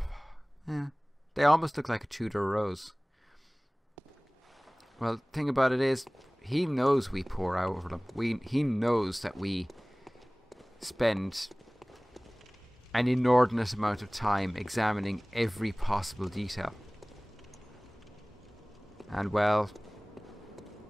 yeah. They almost look like a Tudor rose. Well, the thing about it is, he knows we pour out over them. We He knows that we spend an inordinate amount of time examining every possible detail. And well,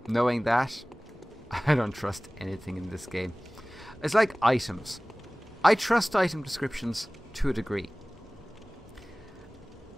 knowing that, I don't trust anything in this game. It's like items. I trust item descriptions to a degree.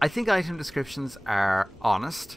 I think item descriptions are honest,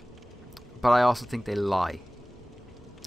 but I also think they lie.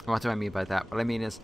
What do I mean by that? What I mean is,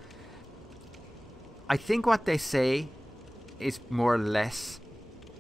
I think what they say is more or less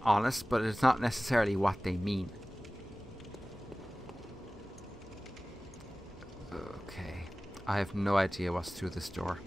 honest, but it's not necessarily what they mean. Okay, I have no idea what's through this door.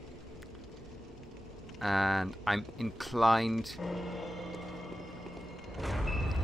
And I'm inclined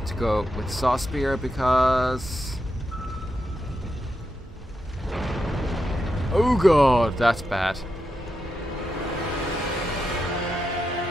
to go with Saw Spear because... Oh god, that's bad.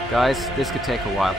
Guys, this could take a while.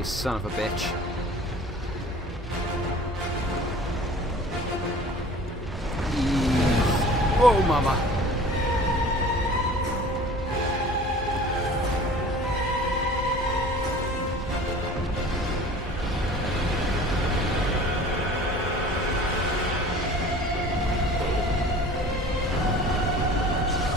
You son of a bitch.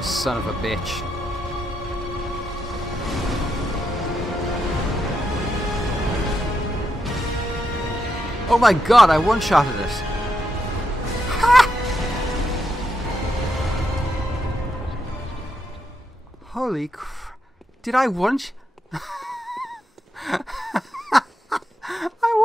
You son of a bitch. Oh my god, I one-shotted it. Holy cr... Did I one I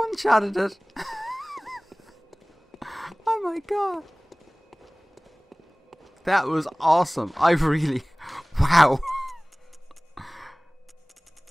one-shotted it. oh my god. That was awesome. I really... Wow.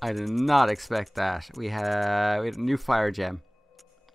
I did not expect that. We have, we have a new fire gem.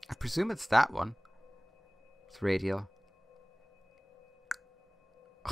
I presume it's that one. It's radial.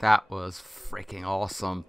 that was freaking awesome.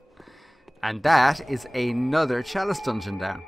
And that is another chalice dungeon down.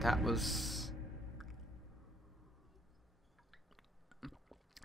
That was...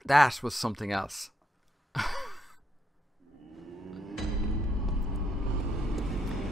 That was something else.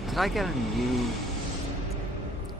Did I get a new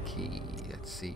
key? Let's see.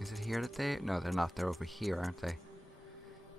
Is it here that they... No, they're not. They're over here, aren't they?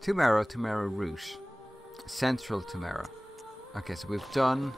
Pthumeru, Pthumeru Route. Central Pthumeru. Okay, so we've done...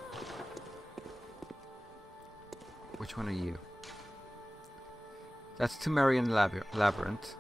Which one are you? That's Pthumerian Labyr Labyrinth.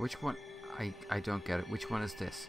Which one? I, I don't get it. Which one is this?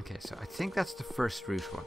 Okay, so I think that's the first route one.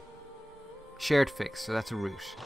Shared fix, so that's a route.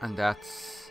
And that's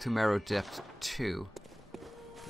Pthumeru depth 2.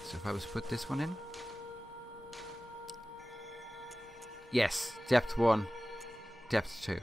So if I was to put this one in. Yes, depth 1, depth 2.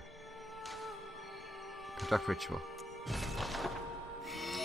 Conduct ritual.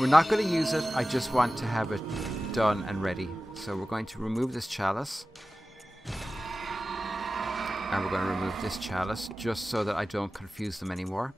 We're not going to use it, I just want to have it done and ready. So we're going to remove this chalice. And we're going to remove this chalice just so that I don't confuse them anymore.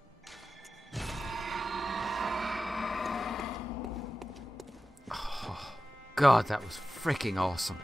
Oh, God, that was freaking awesome.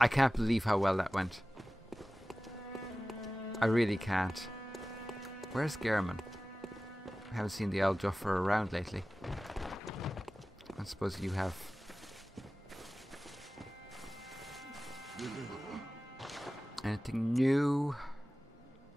I can't believe how well that went. I really can't. Where's Gehrman? I haven't seen the old Duffer around lately. I suppose you have. Anything new?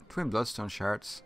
Twin Bloodstone shards.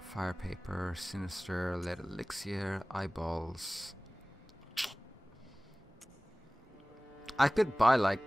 Fire paper, sinister, lead elixir, eyeballs. I could buy like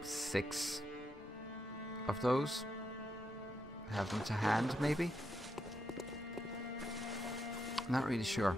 six of those. Have them to hand, maybe? Not really sure.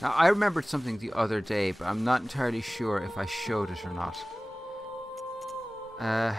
Now, I remembered something the other day, but I'm not entirely sure if I showed it or not. Uh,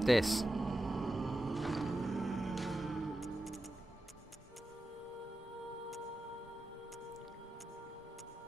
this.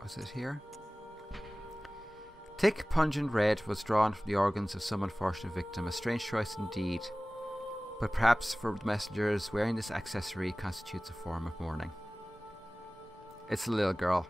Was it here? Thick, pungent red was drawn from the organs of some unfortunate victim. A strange choice indeed. But perhaps for the messengers, wearing this accessory constitutes a form of mourning. It's a little girl.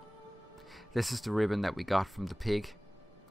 This is the ribbon that we got from the pig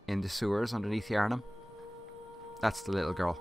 in the sewers underneath Yharnam. That's the little girl.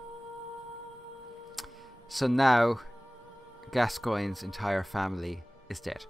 So now, Gascoigne's entire family is dead.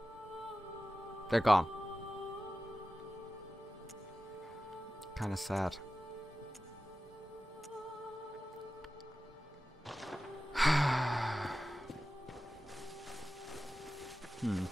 They're gone. Kind of sad. hmm.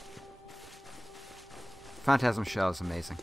Phantasm Shell is amazing.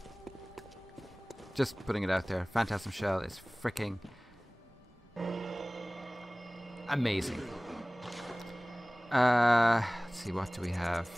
Just putting it out there. Phantasm Shell is freaking amazing. Uh, let's see, what do we have?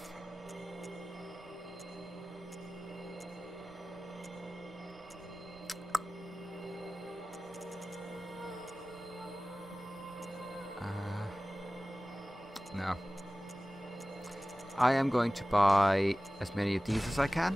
I am going to buy as many of these as I can.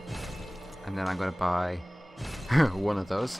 And then I'm going to buy one of those.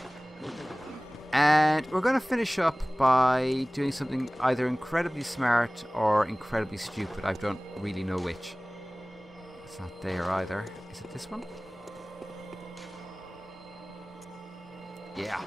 And we're going to finish up by doing something either incredibly smart or incredibly stupid. I don't really know which. It's not there either. Is it this one? Yeah.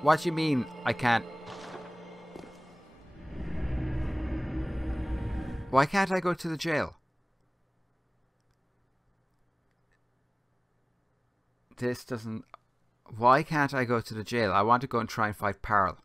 What do you mean I can't? Why can't I go to the jail? This doesn't... Why can't I go to the jail? I want to go and try and fight Paarl.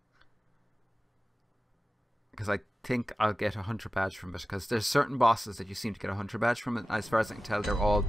Because I think I'll get a hunter badge from it. Because there's certain bosses that you seem to get a hunter badge from. As far as I can tell, they're all...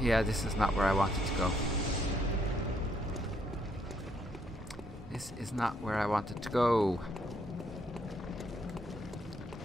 Yeah, this is not where I wanted to go. This is not where I wanted to go.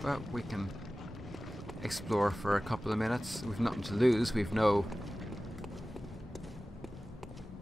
But we can explore for a couple of minutes. We've nothing to lose. We've no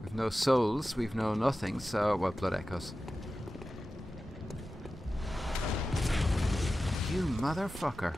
We've no souls, we've no nothing, so, well, blood echoes. You motherfucker.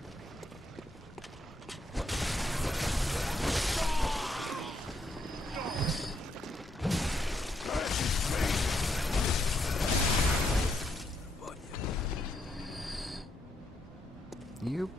You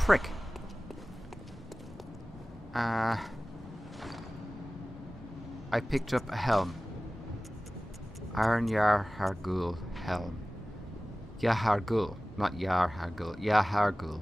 prick. Uh... I picked up a helm. Iron Yar Hargul helm. Yahar'gul, not Yar Hargul, Yahar'gul.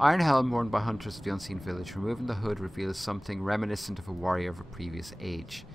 Iron helm worn by hunters of the unseen village. Removing the hood reveals something reminiscent of a warrior of a previous age.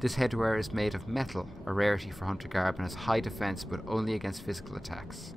This headwear is made of metal, a rarity for hunter garb, and has high defense but only against physical attacks.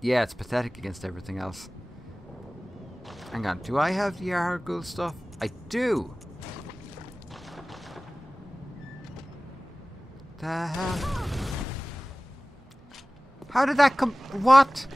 Yeah, it's pathetic against everything else. Hang on, do I have the Yahar'gul stuff? I do! The hell? How did that come? What?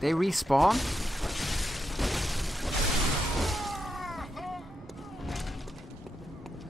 They respawn?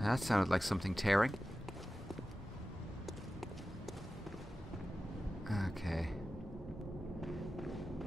That sounded like something tearing. Okay.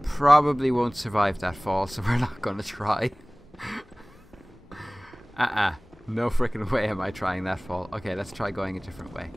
Probably won't survive that fall, so we're not to try. Uh-uh. No freaking way am I trying that fall. Okay, let's try going a different way.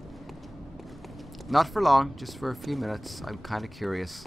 Not for long, just for a few minutes. I'm kind of curious.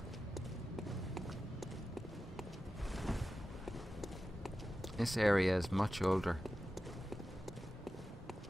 This area is much older.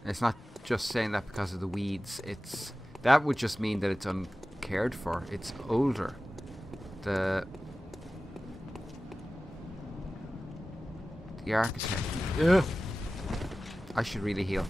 It's not just saying that because of the weeds. It's That would just mean that it's uncared for. It's older. The The architect. Ugh. I should really heal.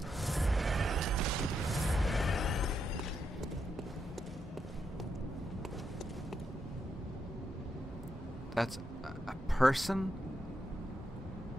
That's a, person?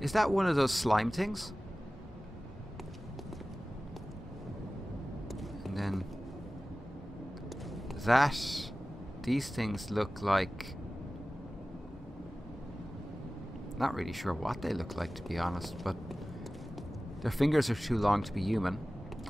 Is that one of those slime things? And then that these things look like not really sure what they look like to be honest but their fingers are too long to be human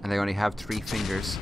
and they only have three fingers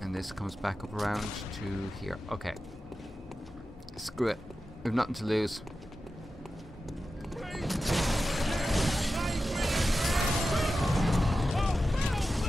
and this comes back up around to here okay screw it we've nothing to lose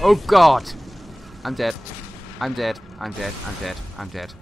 Oh god! I'm dead. I'm dead. I'm dead. I'm dead. I'm dead.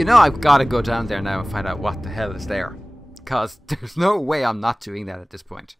You know I've got to go down there now and find out what the hell is there. Because there's no way I'm not doing that at this point.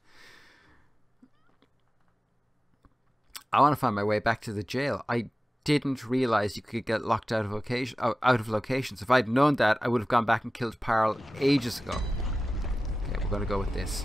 I want to find my way back to the jail. I didn't realize you could get locked out of location uh, out of locations. If I'd known that, I would have gone back and killed Paarl ages ago. Okay, we're gonna go with this.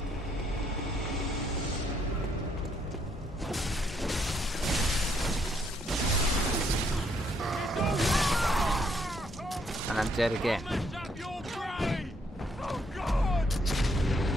And I'm dead again.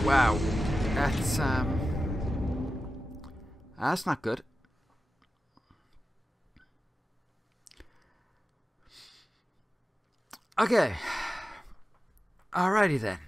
Wow. That's um That's not good. Okay. Alrighty then.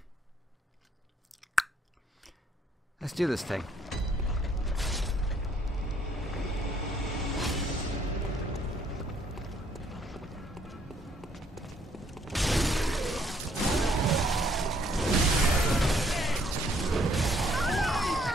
Let's do this thing.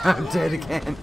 I'm dead again.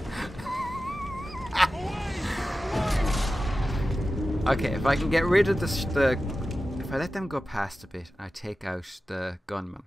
okay, if I can get rid of the, the If I let them go past a bit, and I take out the gunman.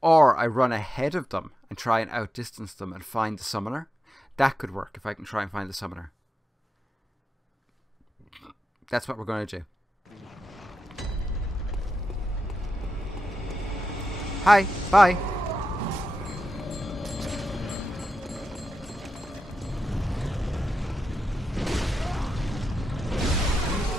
Or I run ahead of them and try and outdistance them and find the summoner. That could work if I can try and find the summoner. That's what we're going to do. Hi, bye.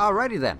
Alrighty then.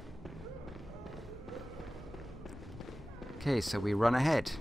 Okay, so we run ahead.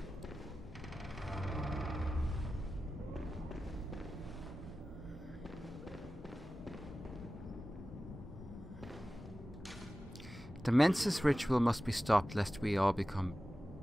The Mensis ritual must be stopped lest we all become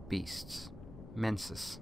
beasts. Mensis.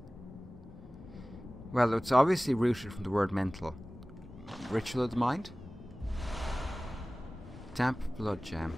Well, it's obviously rooted from the word mental. Ritual of the mind? Damp blood gem.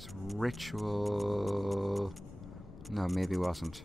Was ritual... No, maybe wasn't.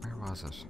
Where was it?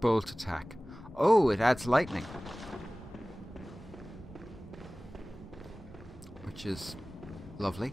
Bolt attack. Oh, it adds lightning. Which is lovely.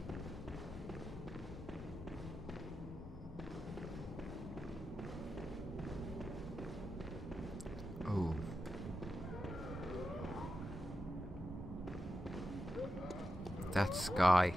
Sky.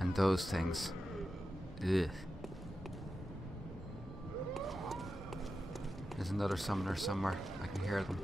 And those things. Ugh. There's another summoner somewhere. I can hear them.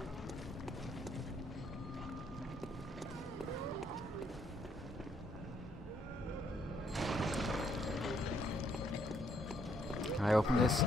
Can I open this?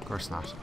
Of course not.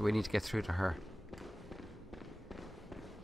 So we need to get through to her.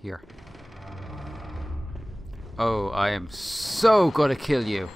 Here. Oh, I am so gonna kill you.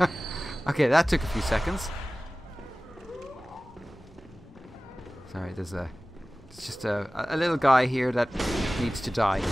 okay, that took a few seconds. Sorry, there's a... It's just a, a little guy here that needs to die.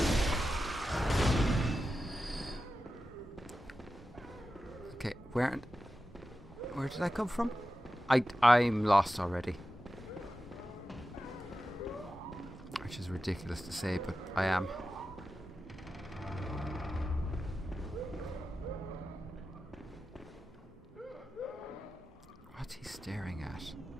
Okay, where... Where did I come from? I, I'm lost already. Which is ridiculous to say, but I am.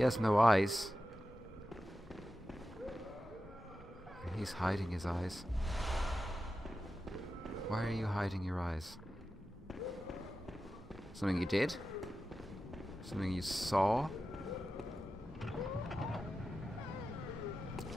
He has no eyes. He's hiding his eyes. Why are you hiding your eyes? Something you did? Something you saw?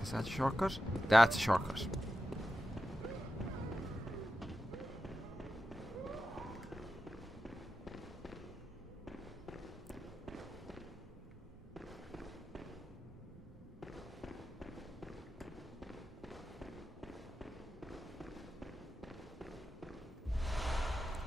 Is that a shortcut? That's a shortcut.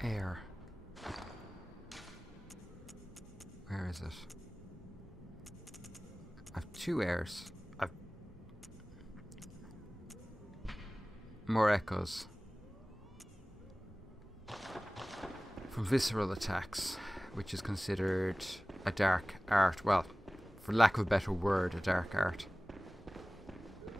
Air. Where is it? I've more echoes from visceral attacks, which is considered a dark art. Well, for lack of a better word, a dark art.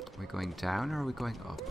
Are we going down or are we going up?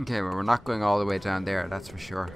Okay, well we're not going all the way down there, that's for sure.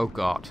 Oh god.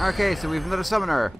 Okay, so we have another summoner.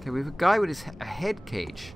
Okay, we have a guy with his head cage.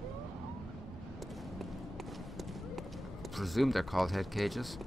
Presume they're called head cages.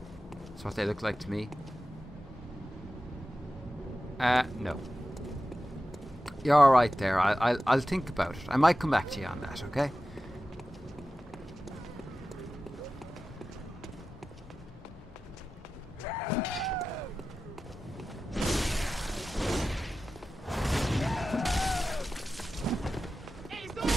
What they look like to me. Uh, no. You're alright there. I, I'll, I'll think about it. I might come back to you on that, okay?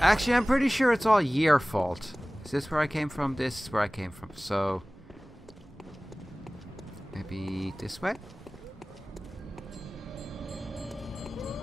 Actually, I'm pretty sure it's all your fault. Is this where I came from? This is where I came from. So, maybe this way?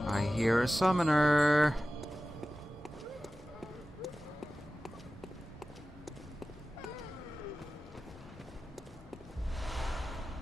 I hear a summoner.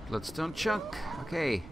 Bloodstone chunk. Okay.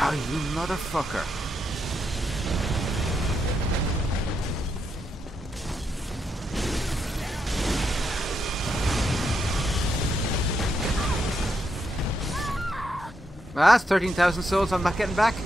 Oh, you motherfucker. Well, that's 13,000 souls I'm not getting back.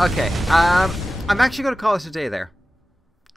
okay, um, I'm actually going to call it a day there.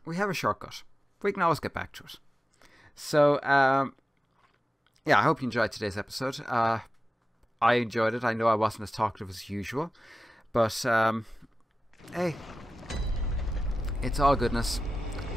We have a shortcut. We can always get back to it. So, um, yeah, I hope you enjoyed today's episode. Uh, I enjoyed it. I know I wasn't as talkative as usual, but um, hey, it's all goodness.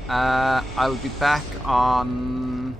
Uh, I will be back on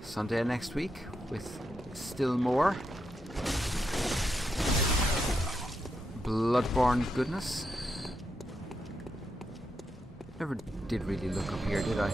Sunday next week with still more Bloodborne goodness. Never did really look up here, did I?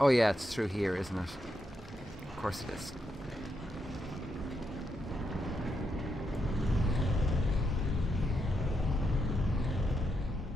Oh yeah, it's through here, isn't it? Of course it is.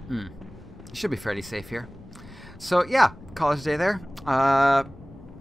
Hmm. Should be fairly safe here. So yeah, call it a day there. Uh,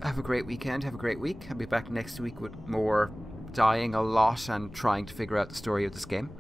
have a great weekend. Have a great week. I'll be back next week with more dying a lot and trying to figure out the story of this game.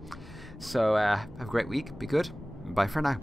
So uh, have a great week. Be good. Bye for now.